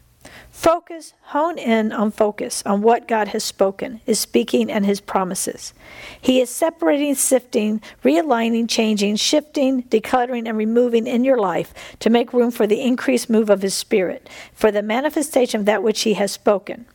Focus, hone in on focus, on what God has spoken, is speaking, and his promises. He is separating, sifting, realigning, changing, shifting, decluttering, and removing in your life to make room for the increased move of his spirit, for the manifestation of that which he has spoken.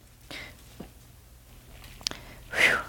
Whew.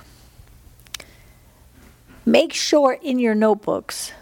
Make sure in your notebooks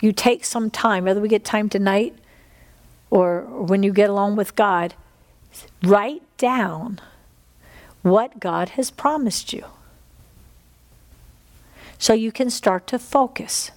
you take some time, whether we get time tonight or when you get along with God, write down what God has promised you so you can start to focus.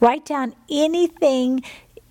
Write down anything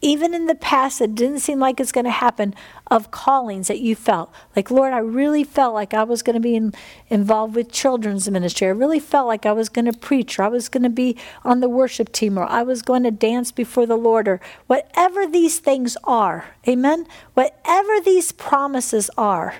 even in the past that didn't seem like it's going to happen, of callings that you felt. Like, Lord, I really felt like I was going to be in, involved with children's ministry. I really felt like I was going to preach, or I was going to be on the worship team, or I was going to dance before the Lord, or whatever these things are. Amen? Whatever these promises are,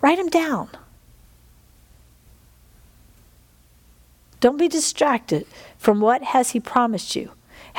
write them down. Don't be distracted from what has he promised you.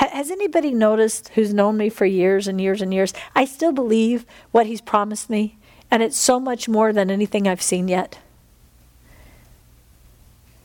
Has anybody noticed who's known me for years and years and years? I still believe what he's promised me, and it's so much more than anything I've seen yet.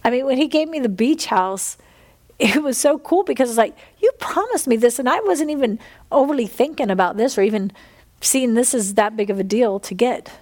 I mean, when he gave me the beach house, it was so cool because it's like, you promised me this, and I wasn't even overly thinking about this or even seeing this as that big of a deal to get.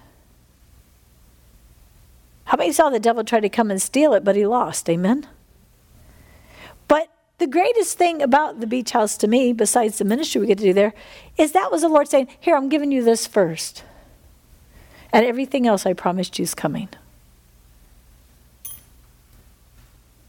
How many saw the devil try to come and steal it, but he lost? Amen? The greatest thing about the beach house to me, besides the ministry we get to do there, is that was the Lord saying, Here, I'm giving you this first. And everything else I promised you is coming.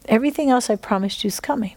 Everything else I promised you is coming.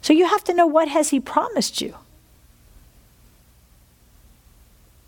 So you have to know what has he promised you.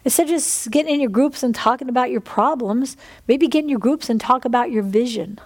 Instead of just getting in your groups and talking about your problems, maybe get in your groups and talk about your vision.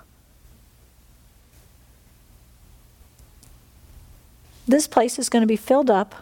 This place is going to be filled up,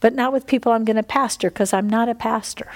but not with people I'm going to pastor because I'm not a pastor.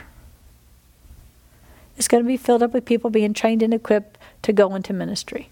It's going to be filled up with people being trained and equipped to go into ministry.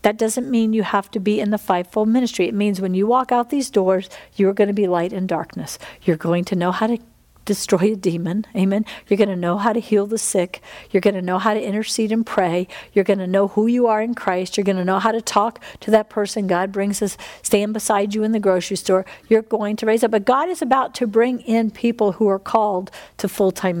That doesn't mean you have to be in the fivefold ministry. It means when you walk out these doors, you're going to be light in darkness. You're going to know how to destroy a demon. Amen. You're going to know how to heal the sick. You're going to know how to intercede and pray. You're going to know who you are in Christ. You're going to know how to talk to that person God brings us, stand beside you in the grocery store. You're going to raise up. But God is about to bring in people who are called to full time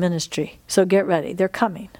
ministry. So get ready. They're coming.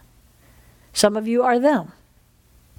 Some of you are them.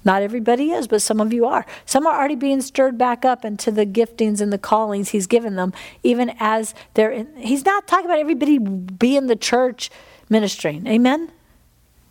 Not everybody is, but some of you are. Some are already being stirred back up into the giftings and the callings He's given them, even as they're in. He's not talking about everybody being the church ministering. Amen?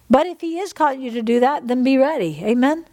But if He is calling you to do that, then be ready. Amen?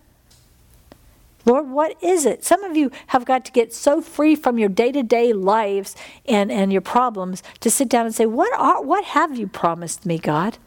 Lord, what is it? Some of you have got to get so free from your day to day lives and, and your problems to sit down and say, what, are, what have you promised me, God?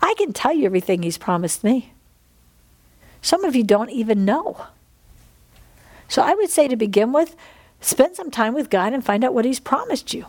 I can tell you everything He's promised me. Some of you don't even know. So I would say to begin with, spend some time with God and find out what He's promised you.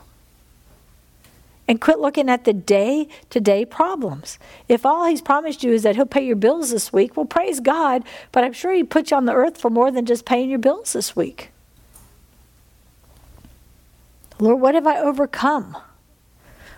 And quit looking at the day to day problems. If all He's promised you is that He'll pay your bills this week, well, praise God, but I'm sure He put you on the earth for more than just paying your bills this week. Lord, what have I overcome?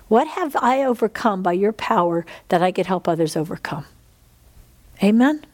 What have I overcome by your power that I could help others overcome? Amen?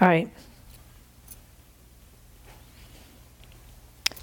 All right.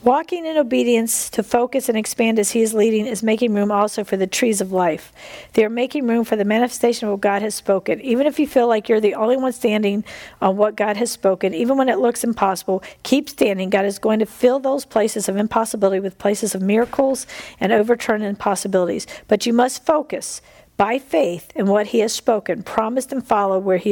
Walking in obedience to focus and expand as He is leading is making room also for the trees of life. They are making room for the manifestation of what God has spoken. Even if you feel like you're the only one standing on what God has spoken, even when it looks impossible, keep standing. God is going to fill those places of impossibility with places of miracles and overturn impossibilities. But you must focus by faith in what he has spoken, promised and followed where he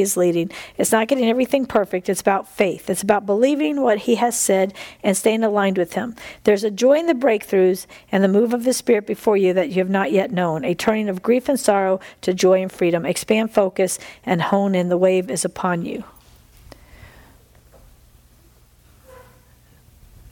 is leading. It's not getting everything perfect, it's about faith. It's about believing what he has said and staying aligned with him. There's a joy in the breakthroughs and the move of the Spirit before you that you have not yet known, a turning of grief and sorrow to joy and freedom. Expand focus and hone in. The wave is upon you.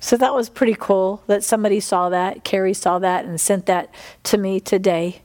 So that was pretty cool that somebody saw that. Carrie saw that and sent that to me today.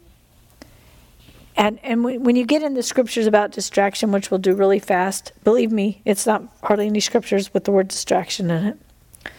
And, and when you get in the scriptures about distraction, which we'll do really fast, believe me, it's not hardly any scriptures with the word distraction in it.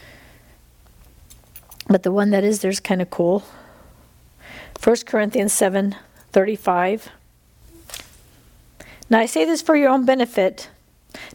But the one that is there's kind of cool. 1 Corinthians 7 35. Now I say this for your own benefit,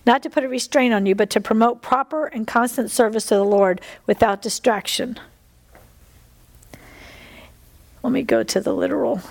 not to put a restraint on you, but to promote proper and constant service to the Lord without distraction. Let me go to the literal.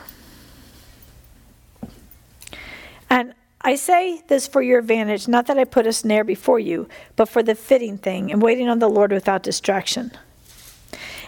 And I say this for your advantage, not that I put a snare before you, but for the fitting thing and waiting on the Lord without distraction.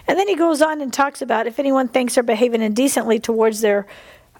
And then he goes on and talks about if anyone thinks they're behaving indecently towards their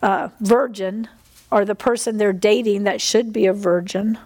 uh, virgin or the person they're dating that should be a virgin,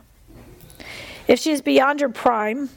if she is beyond her prime,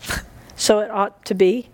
so it ought to be,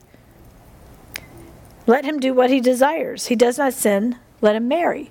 let him do what he desires. He does not sin, let him marry.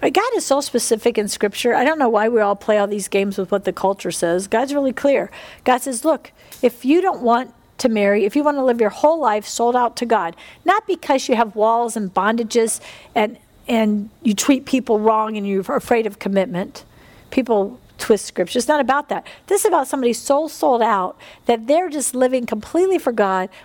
God is so specific in Scripture. I don't know why we all play all these games with what the culture says. God's really clear. God says, look, if you don't want to marry, if you want to live your whole life sold out to God, not because you have walls and bondages and and you treat people wrong and you're afraid of commitment. People twist scripture. It's not about that. This is about somebody so sold out that they're just living completely for God,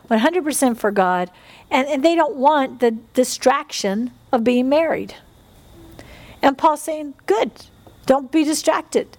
100% for God, and, and they don't want the distraction of being married. And Paul's saying, good, don't be distracted.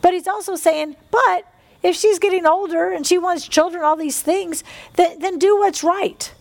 But he's also saying, but if she's getting older and she wants children, all these things, then, then do what's right.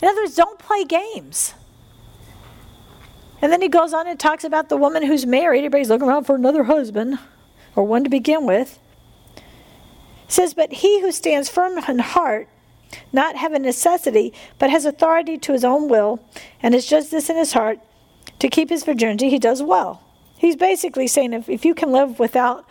In other words, don't play games. And then he goes on and talks about the woman who's married. Everybody's looking around for another husband or one to begin with. Says, But he who stands firm in heart, not having necessity, but has authority to his own will, and has just this in his heart, to keep his virginity, he does well. He's basically saying if, if you can live without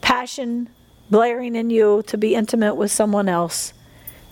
passion blaring in you to be intimate with someone else,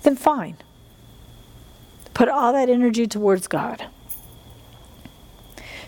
then fine. Put all that energy towards God.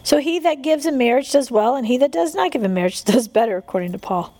So he that gives in marriage does well, and he that does not give in marriage does better, according to Paul.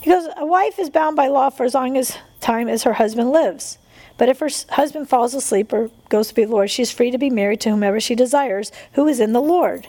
He goes, A wife is bound by law for as long as time as her husband lives. But if her husband falls asleep or goes to be the Lord, she is free to be married to whomever she desires, who is in the Lord.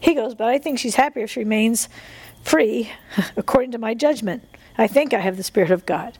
He goes, But I think she's happier if she remains free, according to my judgment. I think I have the Spirit of God.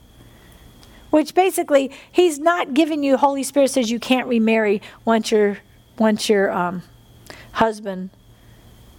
Which basically, he's not giving you Holy Spirit says you can't remarry once your once your um, husband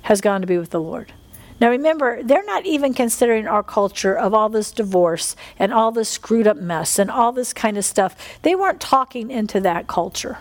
has gone to be with the Lord. Now remember, they're not even considering our culture of all this divorce and all this screwed up mess and all this kind of stuff. They weren't talking into that culture.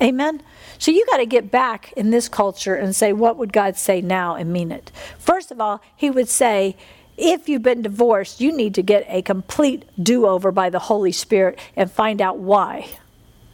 Amen? So you got to get back in this culture and say, what would God say now and mean it? First of all, He would say, if you've been divorced, you need to get a complete do over by the Holy Spirit and find out why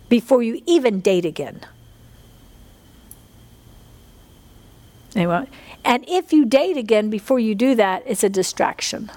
before you even date again. Anyway, and if you date again before you do that, it's a distraction.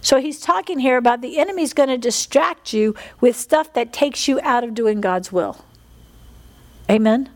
So he's talking here about the enemy's going to distract you with stuff that takes you out of doing God's will. Amen.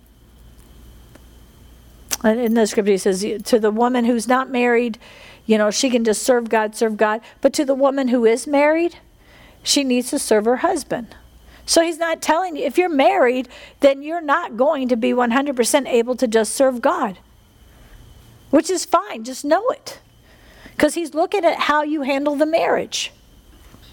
And in the scripture, he says, to the woman who's not married, you know, she can just serve God, serve God. But to the woman who is married, she needs to serve her husband. So he's not telling you, if you're married, then you're not going to be 100% able to just serve God, which is fine. Just know it. Because he's looking at how you handle the marriage.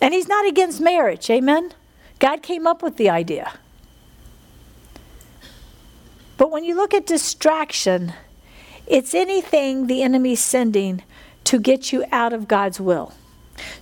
And he's not against marriage. Amen? God came up with the idea. But when you look at distraction, it's anything the enemy's sending to get you out of God's will.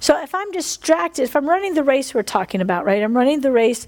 So if I'm distracted, if I'm running the race we're talking about, right? I'm running the race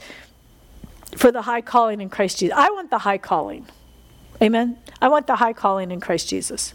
for the high calling in Christ Jesus. I want the high calling. Amen. I want the high calling in Christ Jesus.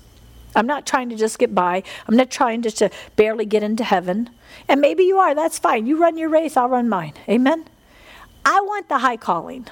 I'm not trying to just get by. I'm not trying just to barely get into heaven. And maybe you are. That's fine. You run your race, I'll run mine. Amen. I want the high calling.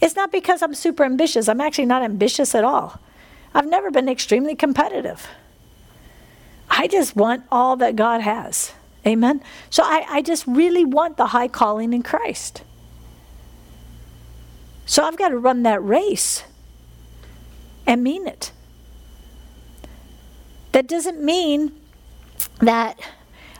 It's not because I'm super ambitious. I'm actually not ambitious at all. I've never been extremely competitive. I just want all that God has. Amen. So I, I just really want the high calling in Christ. So I've got to run that race and mean it. That doesn't mean that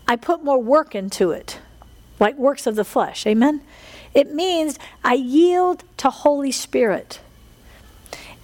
I put more work into it, like works of the flesh. Amen. It means I yield to Holy Spirit.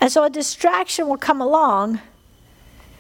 And so a distraction will come along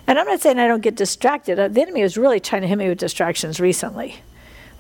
and I'm not saying I don't get distracted. Uh, the enemy was really trying to hit me with distractions recently.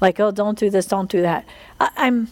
Like, oh, don't do this, don't do that. I, I'm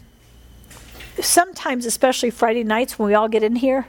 sometimes, especially Friday nights when we all get in here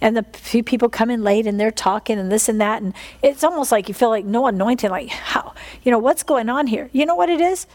and the people come in late and they're talking and this and that and it's almost like you feel like no anointing like how you know what's going on here you know what it is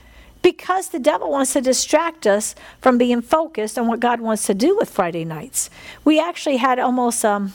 because the devil wants to distract us from being focused on what god wants to do with friday nights we actually had almost um,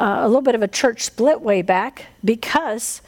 uh, a little bit of a church split way back because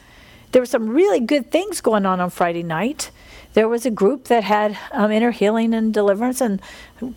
there were some really good things going on on Friday night. There was a group that had um, inner healing and deliverance and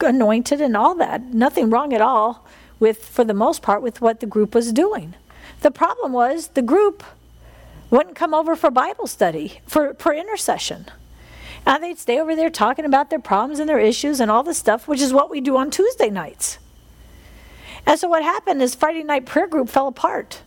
anointed and all that. Nothing wrong at all with, for the most part, with what the group was doing. The problem was the group wouldn't come over for Bible study, for, for intercession. And they'd stay over there talking about their problems and their issues and all the stuff, which is what we do on Tuesday nights. And so what happened is Friday night prayer group fell apart.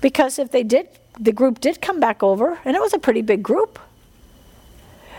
Because if they did, the group did come back over, and it was a pretty big group,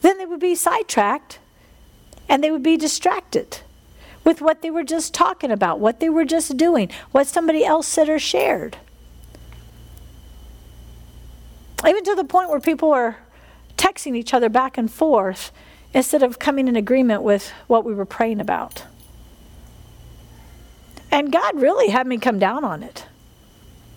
then they would be sidetracked and they would be distracted with what they were just talking about, what they were just doing, what somebody else said or shared. Even to the point where people were texting each other back and forth instead of coming in agreement with what we were praying about. And God really had me come down on it.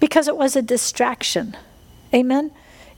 because it was a distraction. Amen?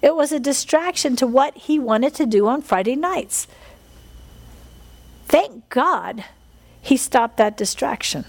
It was a distraction to what he wanted to do on Friday nights. Thank God he stopped that distraction.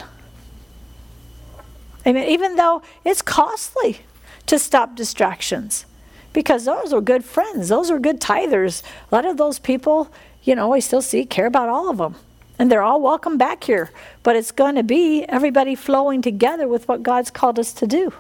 Amen. Even though it's costly to stop distractions because those were good friends, those were good tithers. A lot of those people, you know, I still see care about all of them. And they're all welcome back here. But it's going to be everybody flowing together with what God's called us to do.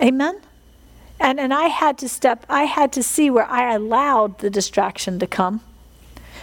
Amen? And, and I had to step, I had to see where I allowed the distraction to come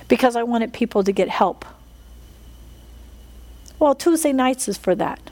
because I wanted people to get help. Well, Tuesday nights is for that.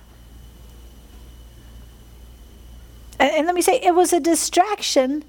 And, and let me say, it was a distraction.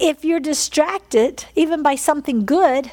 If you're distracted, even by something good,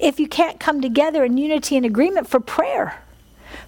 if you can't come together in unity and agreement for prayer,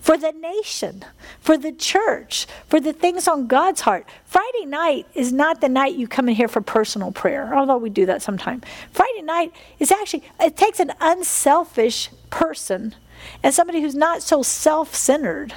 for the nation, for the church, for the things on God's heart. Friday night is not the night you come in here for personal prayer, although we do that sometimes. Friday night is actually, it takes an unselfish person and somebody who's not so self centered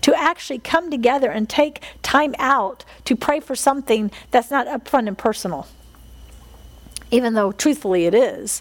to actually come together and take time out to pray for something that's not upfront and personal. Even though truthfully it is.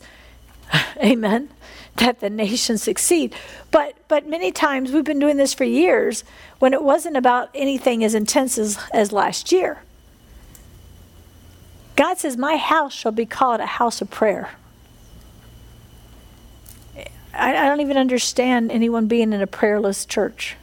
Amen. That the nation succeed. But but many times we've been doing this for years when it wasn't about anything as intense as, as last year. God says, My house shall be called a house of prayer. I, I don't even understand anyone being in a prayerless church.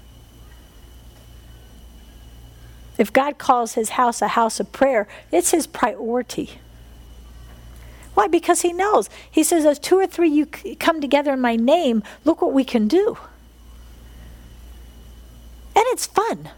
If God calls his house a house of prayer, it's his priority. Why? Because he knows. He says, as two or three you come together in my name, look what we can do. And it's fun.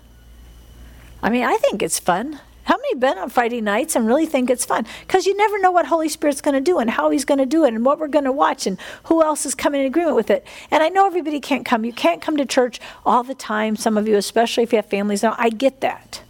I mean, I think it's fun. How many been on Friday nights and really think it's fun? Because you never know what Holy Spirit's going to do and how He's going to do it and what we're going to watch and who else is coming in agreement with it. And I know everybody can't come. You can't come to church all the time, some of you, especially if you have families. Now, I get that.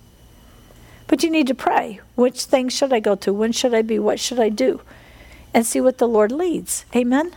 But you need to pray. Which things should I go to? When should I be? What should I do? And see what the Lord leads. Amen?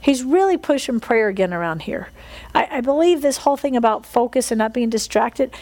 He's really pushing prayer again around here. I, I believe this whole thing about focus and not being distracted.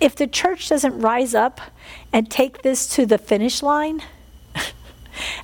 If the church doesn't rise up and take this to the finish line,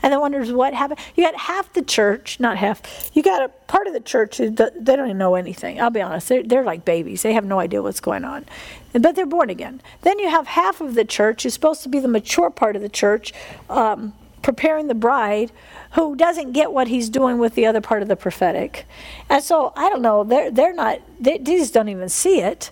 and then wonders what happened. You got half the church, not half. You got a part of the church who they don't even know anything. I'll be honest, they're, they're like babies. They have no idea what's going on, but they're born again. Then you have half of the church who's supposed to be the mature part of the church, um, preparing the bride, who doesn't get what he's doing with the other part of the prophetic. And so I don't know. They're they're not. They, don't even see it.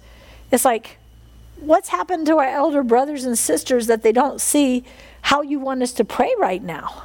It's like what's happened to our elder brothers and sisters that they don't see how you want us to pray right now.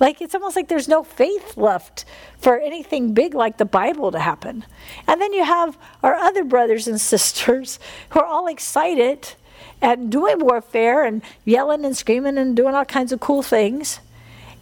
Like it's almost like there's no faith left for anything big like the Bible to happen. And then you have our other brothers and sisters who are all excited and doing warfare and yelling and screaming and doing all kinds of cool things.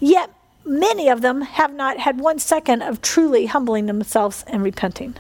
Yet many of them have not had one second of truly humbling themselves and repenting.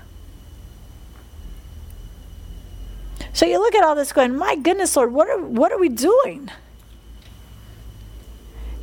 So you look at all this going, my goodness, Lord, what are, what are we doing?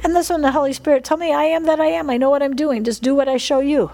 And this one, the Holy Spirit, tell me I am that I am. I know what I'm doing. Just do what I show you.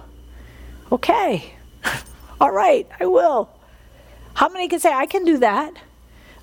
Okay. All right, I will. How many can say, I can do that?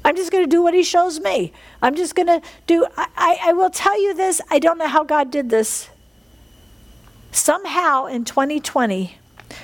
I'm just going to do what he shows me. I'm just going to do, I, I, I, will tell you this. I don't know how God did this. Somehow in 2020,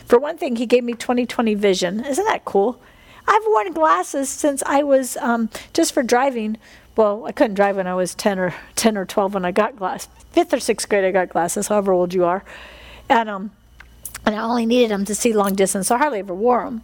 for one thing, he gave me 2020 vision. Isn't that cool? I've worn glasses since I was um, just for driving well, I couldn't drive when I was 10 or 10 or 12 when I got glasses. Fifth or sixth grade, I got glasses, however old you are. And, um, and I only needed them to see long distance, so I hardly ever wore them.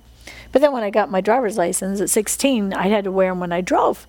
But then when I got my driver's license at 16, I had to wear them when I drove.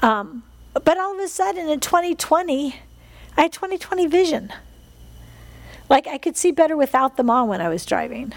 Um, but all of a sudden in 2020, I had 2020 vision. Like I could see better without them on when I was driving.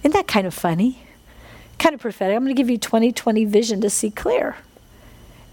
Isn't that kind of funny? Kind of prophetic. I'm going to give you 2020 vision to see clear.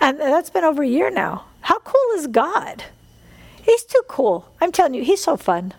And that's been over a year now. How cool is God? He's too cool. I'm telling you, he's so fun.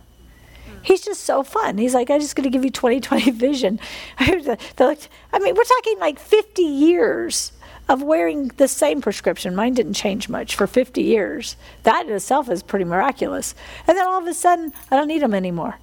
He's just so fun. He's like, I'm just going to give you 2020 vision. I mean, we're talking like 50 years of wearing the same prescription. Mine didn't change much for 50 years. That in itself is pretty miraculous. And then all of a sudden, I don't need them anymore.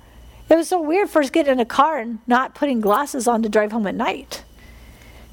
It was so weird first getting in a car and not putting glasses on to drive home at night.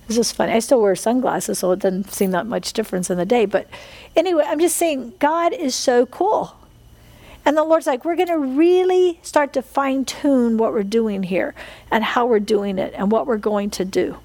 It's is funny. I still wear sunglasses, so it doesn't seem that much difference in the day. But anyway, I'm just saying, God is so cool. And the Lord's like, we're going to really start to fine tune what we're doing here and how we're doing it and what we're going to do.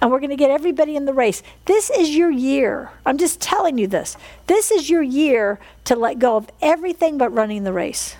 And we're going to get everybody in the race. This is your year. I'm just telling you this. This is your year to let go of everything but running the race.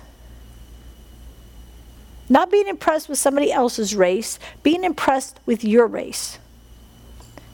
Not being impressed with somebody else's race, being impressed with your race.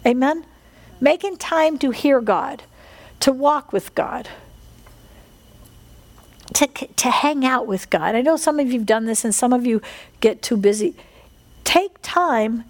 Amen? Making time to hear God, to walk with God, to, to hang out with God. I know some of you have done this and some of you get too busy. Take time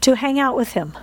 to hang out with Him.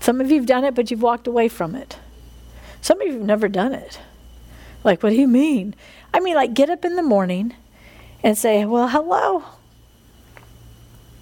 Some of you have done it, but you've walked away from it. Some of you have never done it. Like, what do you mean? I mean, like, get up in the morning and say, Well, hello.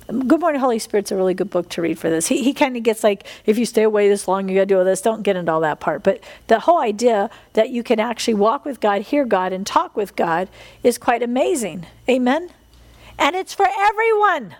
Good Morning Holy Spirit's a really good book to read for this. He, he kind of gets like, if you stay away this long, you got to do all this. Don't get into all that part. But the whole idea that you can actually walk with God, hear God, and talk with God is quite amazing. Amen? And it's for everyone.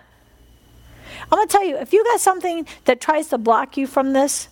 I'm going to tell you, if you got something that tries to block you from this,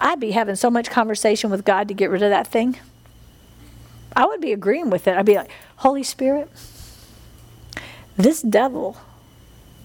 I'd be having so much conversation with God to get rid of that thing. I would be agreeing with it. I'd be like, Holy Spirit, this devil,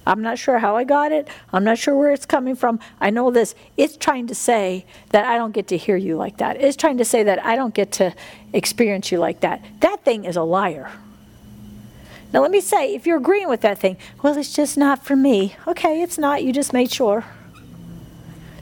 I'm not sure how I got it. I'm not sure where it's coming from. I know this. It's trying to say that I don't get to hear you like that. It's trying to say that I don't get to experience you like that. That thing is a liar. Now, let me say, if you're agreeing with that thing, well, it's just not for me. Okay, it's not. You just made sure.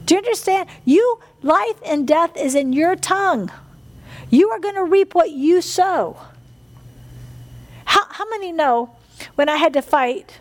Do you understand? You, life and death is in your tongue. You are going to reap what you sow. How, how many know when I had to fight,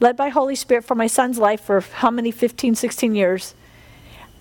led by Holy Spirit, for my son's life for how many, 15, 16 years?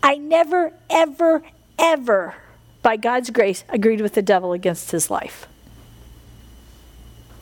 I never, ever, ever, by God's grace, agreed with the devil against his life.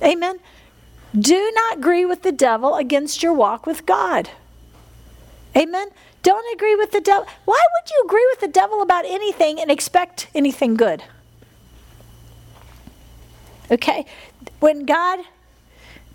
Amen. Do not agree with the devil against your walk with God. Amen. Don't agree with the devil. Why would you agree with the devil about anything and expect anything good? Okay? When God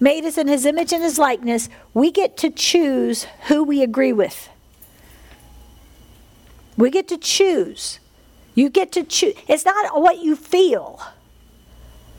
made us in his image and his likeness, we get to choose who we agree with. We get to choose. You get to choose. It's not what you feel.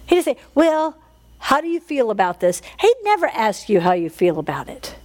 He doesn't say, Well, how do you feel about this? He'd never ask you how you feel about it.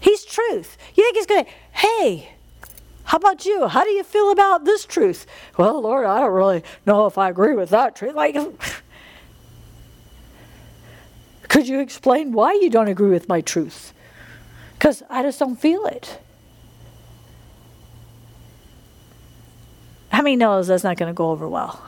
He's truth. You think he's going to, Hey, how about you? How do you feel about this truth? Well, Lord, I don't really know if I agree with that truth. Like, could you explain why you don't agree with my truth? Because I just don't feel it. How many knows that's not going to go over well?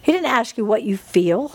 He didn't ask you what you feel.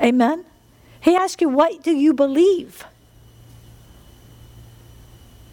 Amen. He asked you, what do you believe?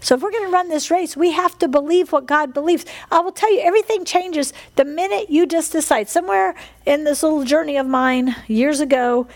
So if we're going to run this race, we have to believe what God believes. I will tell you, everything changes the minute you just decide. Somewhere in this little journey of mine years ago,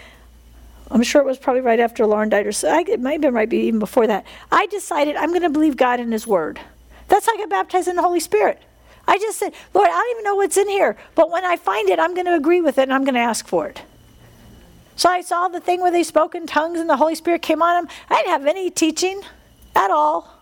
I'm sure it was probably right after Lauren died, or so, it might have been even before that. I decided I'm going to believe God in His Word. That's how I got baptized in the Holy Spirit. I just said, Lord, I don't even know what's in here, but when I find it, I'm going to agree with it and I'm going to ask for it. So I saw the thing where they spoke in tongues and the Holy Spirit came on them. I didn't have any teaching at all.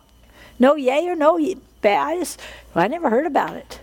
No yay or no bad. I, just, well, I never heard about it.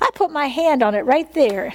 I put my hand on it right there.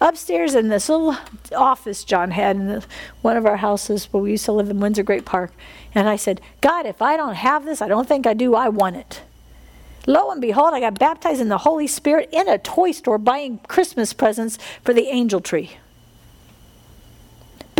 Upstairs in this little office John had in the, one of our houses where we used to live in Windsor Great Park. And I said, God, if I don't have this, I don't think I do, I want it. Lo and behold, I got baptized in the Holy Spirit in a toy store buying Christmas presents for the angel tree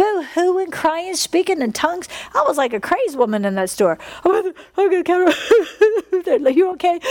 boo hooing, crying, speaking in tongues. I was like a crazy woman in that store. I'm gonna count. They're like, you okay?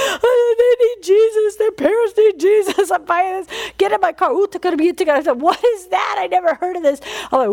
They need Jesus. Their parents need Jesus. I'm buying this. Get in my car. I said, what is that? I never heard of this. I'm like,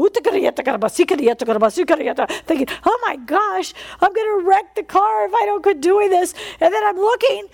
thinking, oh my gosh, I'm gonna wreck the car if I don't quit doing this. And then I'm looking.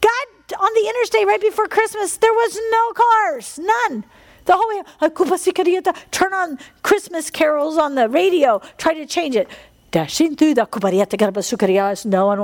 God, on the interstate right before Christmas, there was no cars, none. The whole way, turn on Christmas carols on the radio, try to change it. dashing through the no one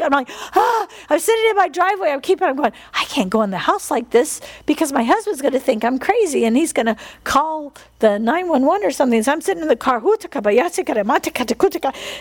I'm like, ah, I'm sitting in my driveway. I'm keeping, I'm going, I can't go in the house like this because my husband's going to think I'm crazy and he's going to call the 911 or something. So I'm sitting in the car,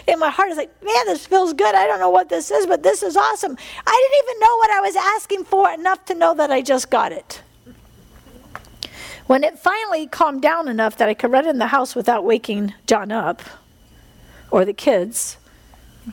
and my heart is like, man, this feels good. I don't know what this is, but this is awesome. I didn't even know what I was asking for enough to know that I just got it. When it finally calmed down enough that I could run in the house without waking John up or the kids,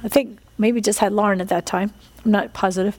I think maybe just had Lauren at that time. I'm not positive.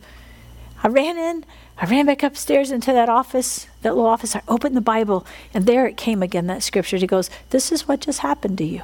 I ran in, I ran back upstairs into that office, that little office. I opened the Bible, and there it came again, that scripture. He goes, This is what just happened to you.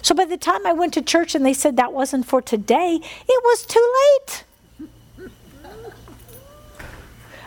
So by the time I went to church and they said that wasn't for today, it was too late.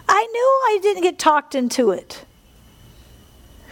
I knew I didn't get talked into it.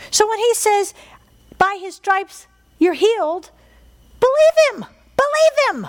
So when he says, by his stripes you're healed, believe him. Believe him.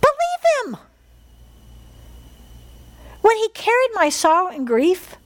Believe him. When he carried my sorrow and grief,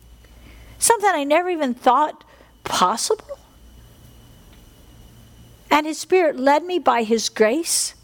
something I never even thought possible, and his spirit led me by his grace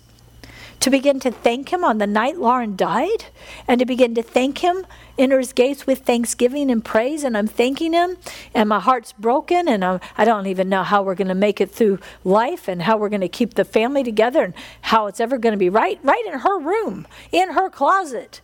to begin to thank him on the night Lauren died and to begin to thank him, enter his gates with thanksgiving and praise. And I'm thanking him, and my heart's broken, and I'm, I do not even know how we're going to make it through life and how we're going to keep the family together and how it's ever going to be right, right in her room, in her closet.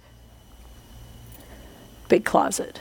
Big closet.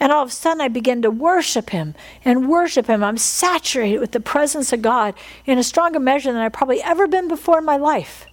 And all of a sudden, I begin to worship Him and worship Him. I'm saturated with the presence of God in a stronger measure than I've probably ever been before in my life.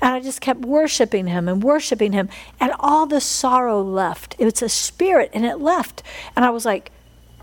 And I just kept worshiping him and worshiping him. And all the sorrow left. It's a spirit and it left. And I was like,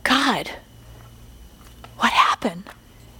God, what happened?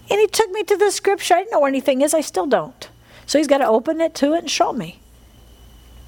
And he took me to the scripture. I didn't know where anything is. I still don't. So he's got to open it to it and show me.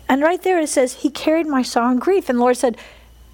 And right there it says, He carried my sorrow and grief. And the Lord said,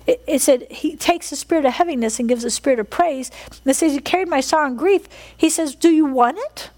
it, said, He takes the spirit of heaviness and gives a spirit of praise. And it says, He carried my sorrow and grief. He says, Do you want it?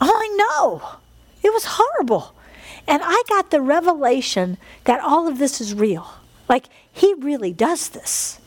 I'm like, No. It was horrible. And I got the revelation that all of this is real. Like, he really does this.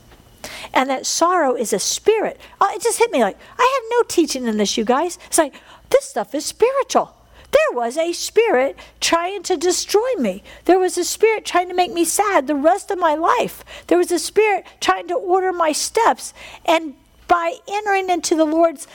And that sorrow is a spirit. Oh, it just hit me like, I had no teaching in this, you guys. It's like, this stuff is spiritual. There was a spirit trying to destroy me. There was a spirit trying to make me sad the rest of my life. There was a spirit trying to order my steps. And by entering into the Lord's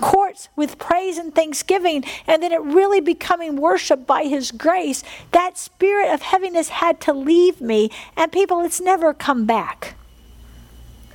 courts with praise and thanksgiving, and then it really becoming worship by His grace, that spirit of heaviness had to leave me. And people, it's never come back.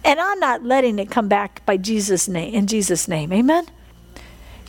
And I'm not letting it come back by Jesus' name, in Jesus' name. Amen?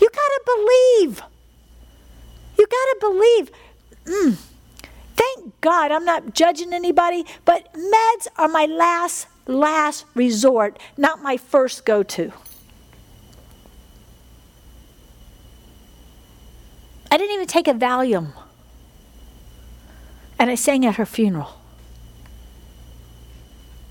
You got to believe. You got to believe. Mm. Thank God I'm not judging anybody, but meds are my last, last resort, not my first go to. I didn't even take a Valium. And I sang at her funeral.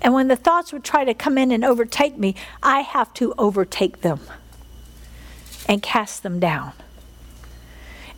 And when the thoughts would try to come in and overtake me, I have to overtake them and cast them down.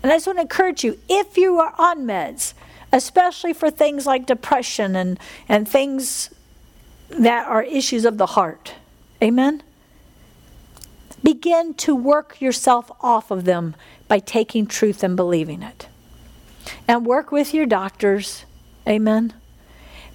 And I just want to encourage you if you are on meds, especially for things like depression and, and things that are issues of the heart, amen? Begin to work yourself off of them by taking truth and believing it. And work with your doctors, amen.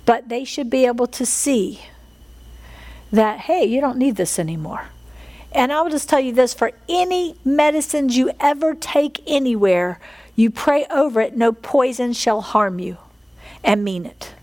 But they should be able to see that, hey, you don't need this anymore. And I will just tell you this for any medicines you ever take anywhere, you pray over it, no poison shall harm you. And mean it.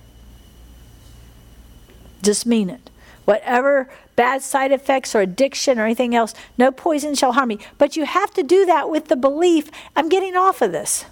Just mean it. Whatever bad side effects or addiction or anything else. No poison shall harm me. But you have to do that with the belief I'm getting off of this.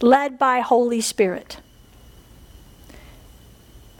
Led by Holy Spirit.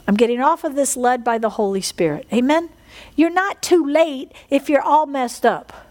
I'm getting off of this led by the Holy Spirit. Amen? You're not too late if you're all messed up.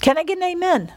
Can I get an amen?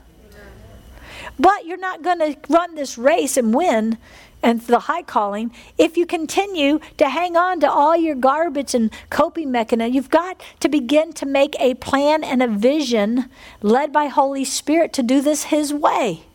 But you're not going to run this race and win and the high calling, if you continue to hang on to all your garbage and coping mechanism, you've got to begin to make a plan and a vision led by Holy Spirit to do this His way.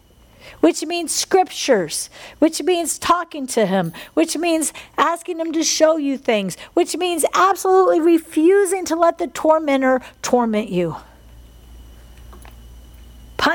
Which means scriptures, which means talking to him, which means asking him to show you things, which means absolutely refusing to let the tormentor torment you.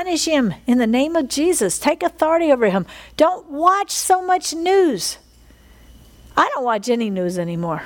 Punish him in the name of Jesus. Take authority over him. Don't watch so much news. I don't watch any news anymore.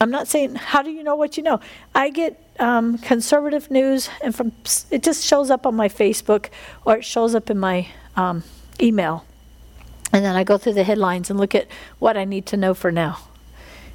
I'm not saying, how do you know what you know? I get um, conservative news, and from it just shows up on my Facebook or it shows up in my um, email. And then I go through the headlines and look at what I need to know for now.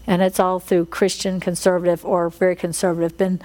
And it's all through Christian, conservative, or very conservative. Ben,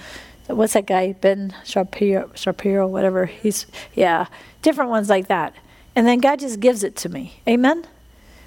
what's that guy? Ben Shapiro, Shapiro, whatever. He's, yeah, different ones like that. And then God just gives it to me. Amen?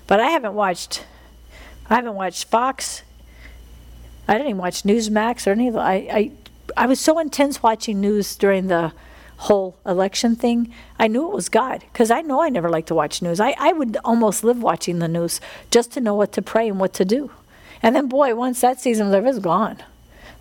But I haven't watched, I haven't watched Fox, I didn't even watch Newsmax or any of the, I, I, I was so intense watching news during the whole election thing. I knew it was God because I know I never like to watch news. I, I would almost live watching the news just to know what to pray and what to do. And then, boy, once that season was over, it's gone.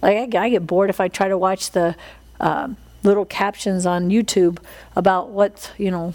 Like, I, I, get bored if I try to watch the uh, little captions on YouTube about what, you know,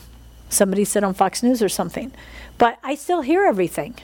somebody said on Fox News or something. But I still hear everything.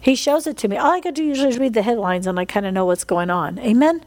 He shows it to me. All I got to do usually is read the headlines and I kind of know what's going on. Amen?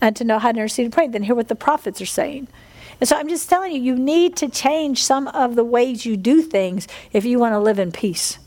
And to know how to intercede and pray, then hear what the prophets are saying. And so I'm just telling you, you need to change some of the ways you do things if you want to live in peace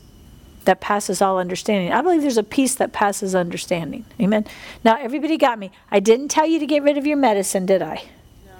that passes all understanding. I believe there's a peace that passes understanding. Amen. Now, everybody got me. I didn't tell you to get rid of your medicine, did I? No.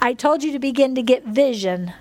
I told you to begin to get vision,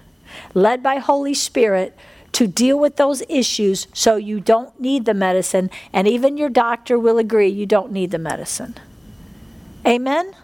led by Holy Spirit, to deal with those issues so you don't need the medicine, and even your doctor will agree you don't need the medicine. Amen?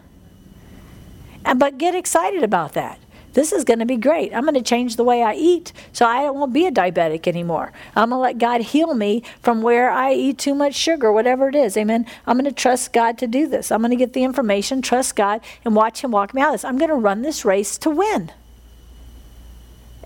And, but get excited about that. This is going to be great. I'm going to change the way I eat so I won't be a diabetic anymore. I'm going to let God heal me from where I eat too much sugar, whatever it is. Amen. I'm going to trust God to do this. I'm going to get the information, trust God, and watch Him walk me out of this. I'm going to run this race to win.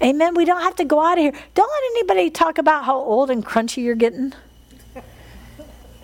Amen. We don't have to go out of here. Don't let anybody talk about how old and crunchy you're getting.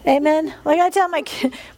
Amen. Like I tell my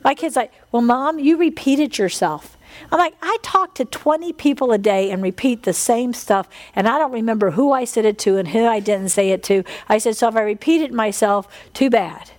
my kids, like, well, mom, you repeated yourself. I'm like, I talk to 20 people a day and repeat the same stuff, and I don't remember who I said it to and who I didn't say it to. I said, so if I repeated myself, too bad.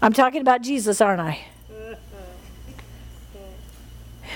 I'm talking about Jesus, aren't I?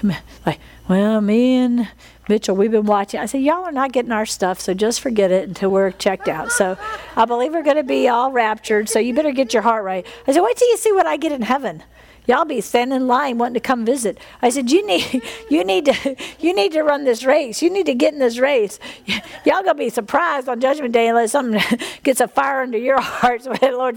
like, well, me and Mitchell, we've been watching. I said, y'all are not getting our stuff, so just forget it until we're checked out. So I believe we're going to be all raptured, so you better get your heart right. I said, wait till you see what I get in heaven. Y'all be standing in line wanting to come visit. I said, you need, you need to, you need to run this race. You need to get in this race. Y'all gonna be surprised on Judgment Day unless something gets a fire under your hearts. When the Lord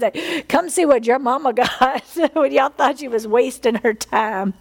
say, come see what your mama got when y'all thought she was wasting her time.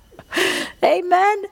Amen.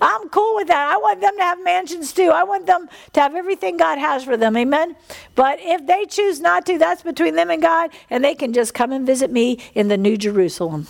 I'm cool with that. I want them to have mansions too. I want them to have everything God has for them. Amen. But if they choose not to, that's between them and God, and they can just come and visit me in the New Jerusalem.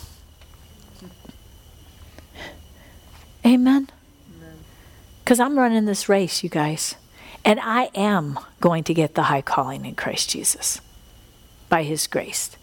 Amen. Because I'm running this race, you guys. And I am going to get the high calling in Christ Jesus by His grace.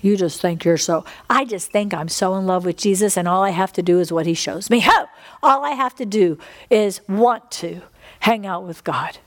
You just think you're so, I just think I'm so in love with Jesus, and all I have to do is what He shows me. Ho! All I have to do is want to hang out with God.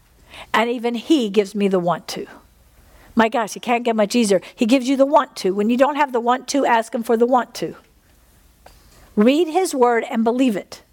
And even He gives me the want to. My gosh, you can't get much easier. He gives you the want to. When you don't have the want to, ask Him for the want to. Read His Word and believe it.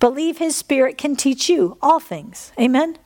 Believe His Spirit can teach you all things. Amen?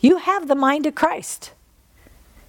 You have the mind of Christ.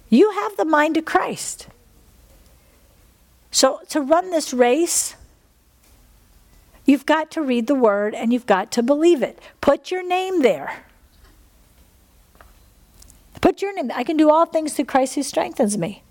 You have the mind of Christ. So, to run this race, you've got to read the word and you've got to believe it. Put your name there. Put your name. I can do all things through Christ who strengthens me.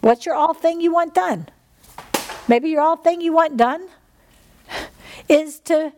What's your all thing you want done? Maybe your all thing you want done is to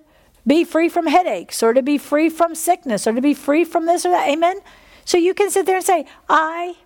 be free from headaches or to be free from sickness or to be free from this or that. Amen? So you can sit there and say, I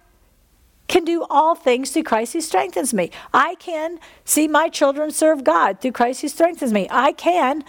can do all things through Christ who strengthens me. I can see my children serve God through Christ who strengthens me. I can.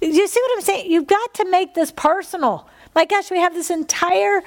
You see what I'm saying? You've got to make this personal. My gosh, we have this entire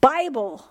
Bible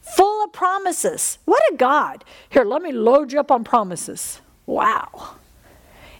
full of promises. What a God. Here, let me load you up on promises. Wow.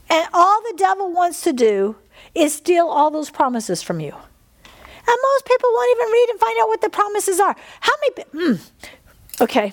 And all the devil wants to do is steal all those promises from you. And most people won't even read and find out what the promises are. How many? Mm, okay.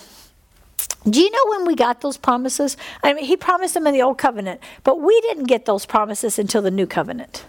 Do you know when we got those promises? I mean, he promised them in the old covenant, but we didn't get those promises until the new covenant.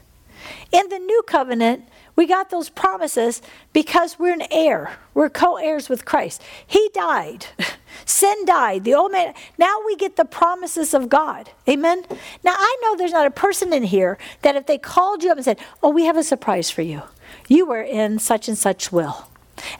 In the new covenant, we got those promises because we're an heir. We're co heirs with Christ. He died. Sin died. The old man. Now we get the promises of God. Amen. Now I know there's not a person in here that if they called you up and said, Oh, we have a surprise for you. You were in such and such will.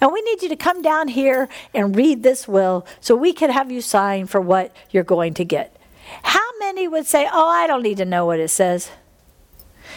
And we need you to come down here and read this will so we can have you sign for what you're going to get. How many would say, Oh, I don't need to know what it says?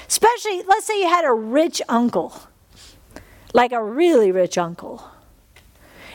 Especially, let's say you had a rich uncle, like a really rich uncle,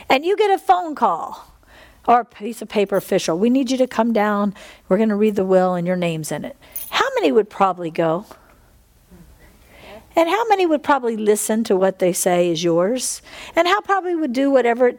and you get a phone call or a piece of paper official. We need you to come down. We're going to read the will and your name's in it. How many would probably go? And how many would probably listen to what they say is yours? And how probably would do whatever,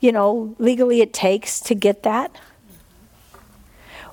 you know, legally it takes to get that?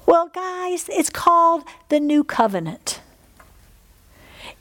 Well, guys, it's called the new covenant.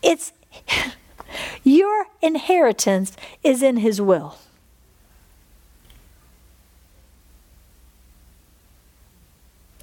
It's your inheritance is in his will.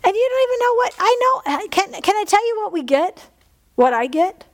And you don't even know what I know. Can, can I tell you what we get? What I get?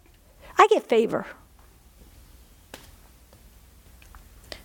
I get favor.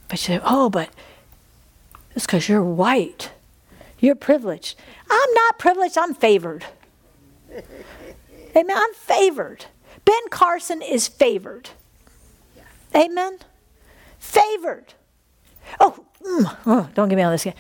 But you say, oh, but it's because you're white. You're privileged. I'm not privileged, I'm favored. Amen. I'm favored. Ben Carson is favored. Amen. Favored. Oh, mm, oh don't get me on this again.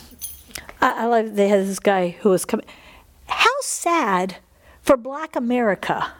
I, I love they had this guy who was coming. How sad for black America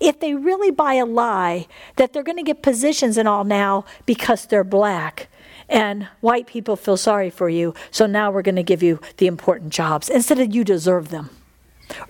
if they really buy a lie that they're going to get positions and all now because they're black and white people feel sorry for you, so now we're going to give you the important jobs instead of you deserve them.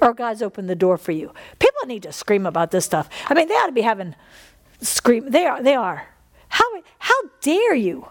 Or God's opened the door for you. People need to scream about this stuff. I mean, they ought to be having scream. They are. They are. How how dare you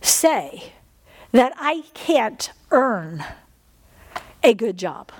say that I can't earn a good job?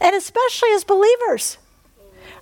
And especially as believers,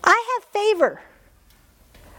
I have favor.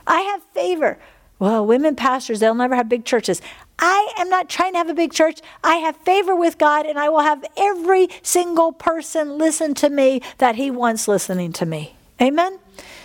I have favor. Well, women pastors, they'll never have big churches. I am not trying to have a big church. I have favor with God, and I will have every single person listen to me that He wants listening to me. Amen?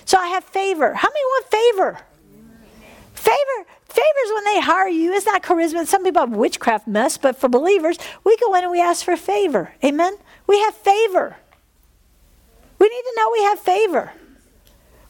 So I have favor. How many want favor? Favor. Favors when they hire you. It's not charisma. Some people have witchcraft mess, but for believers, we go in and we ask for favor. Amen? We have favor. We need to know we have favor.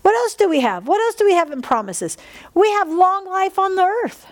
What else do we have? What else do we have in promises? We have long life on the earth.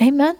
Amen.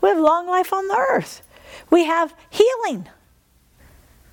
We have long life on the earth. We have healing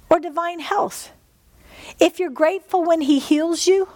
or divine health. If you're grateful when He heals you,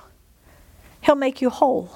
He'll make you whole.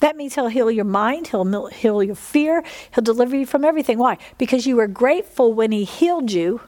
That means He'll heal your mind, He'll heal your fear, He'll deliver you from everything. Why? Because you were grateful when He healed you,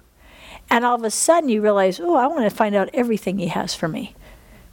and all of a sudden you realize, oh, I want to find out everything He has for me.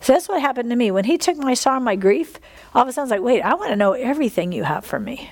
So that's what happened to me. When He took my sorrow, my grief, all of a sudden I was like, wait, I want to know everything you have for me.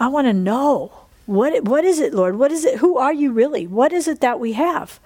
I want to know. What, what is it, Lord? What is it? Who are you really? What is it that we have?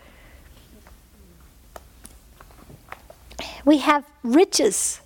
We have riches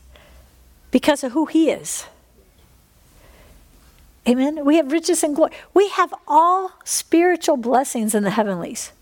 because of who He is. Amen. We have riches and glory. We have all spiritual blessings in the heavenlies.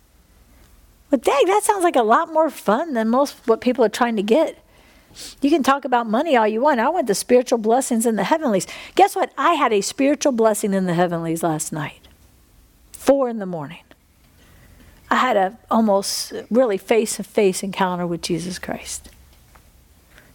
But dang, that sounds like a lot more fun than most what people are trying to get. You can talk about money all you want. I want the spiritual blessings in the heavenlies. Guess what? I had a spiritual blessing in the heavenlies last night. Four in the morning. I had a almost really face to face encounter with Jesus Christ.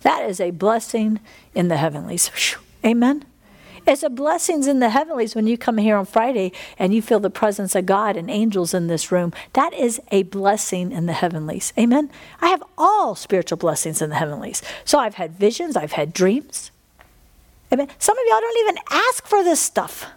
That is a blessing in the heavenlies. Amen. It's a blessings in the heavenlies when you come here on Friday and you feel the presence of God and angels in this room. That is a blessing in the heavenlies. Amen. I have all spiritual blessings in the heavenlies. So I've had visions, I've had dreams. Amen. Some of y'all don't even ask for this stuff.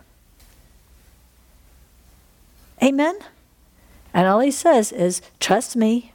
Amen. And all he says is, trust me,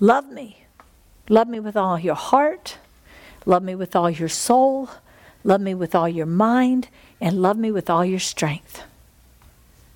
love me. Love me with all your heart, love me with all your soul, Love me with all your mind and love me with all your strength.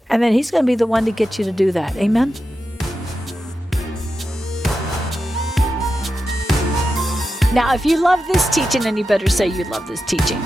And then He's going to be the one to get you to do that. Amen? Now, if you love this teaching, and you better say you love this teaching.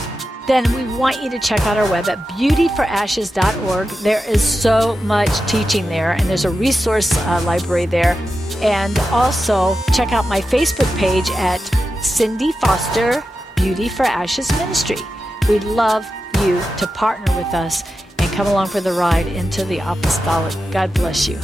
then we want you to check out our web at beautyforashes.org. There is so much teaching there, and there's a resource uh, library there. And also check out my Facebook page at Cindy Foster Beauty for Ashes Ministry. We'd love you to partner with us and come along for the ride into the apostolic. God bless you.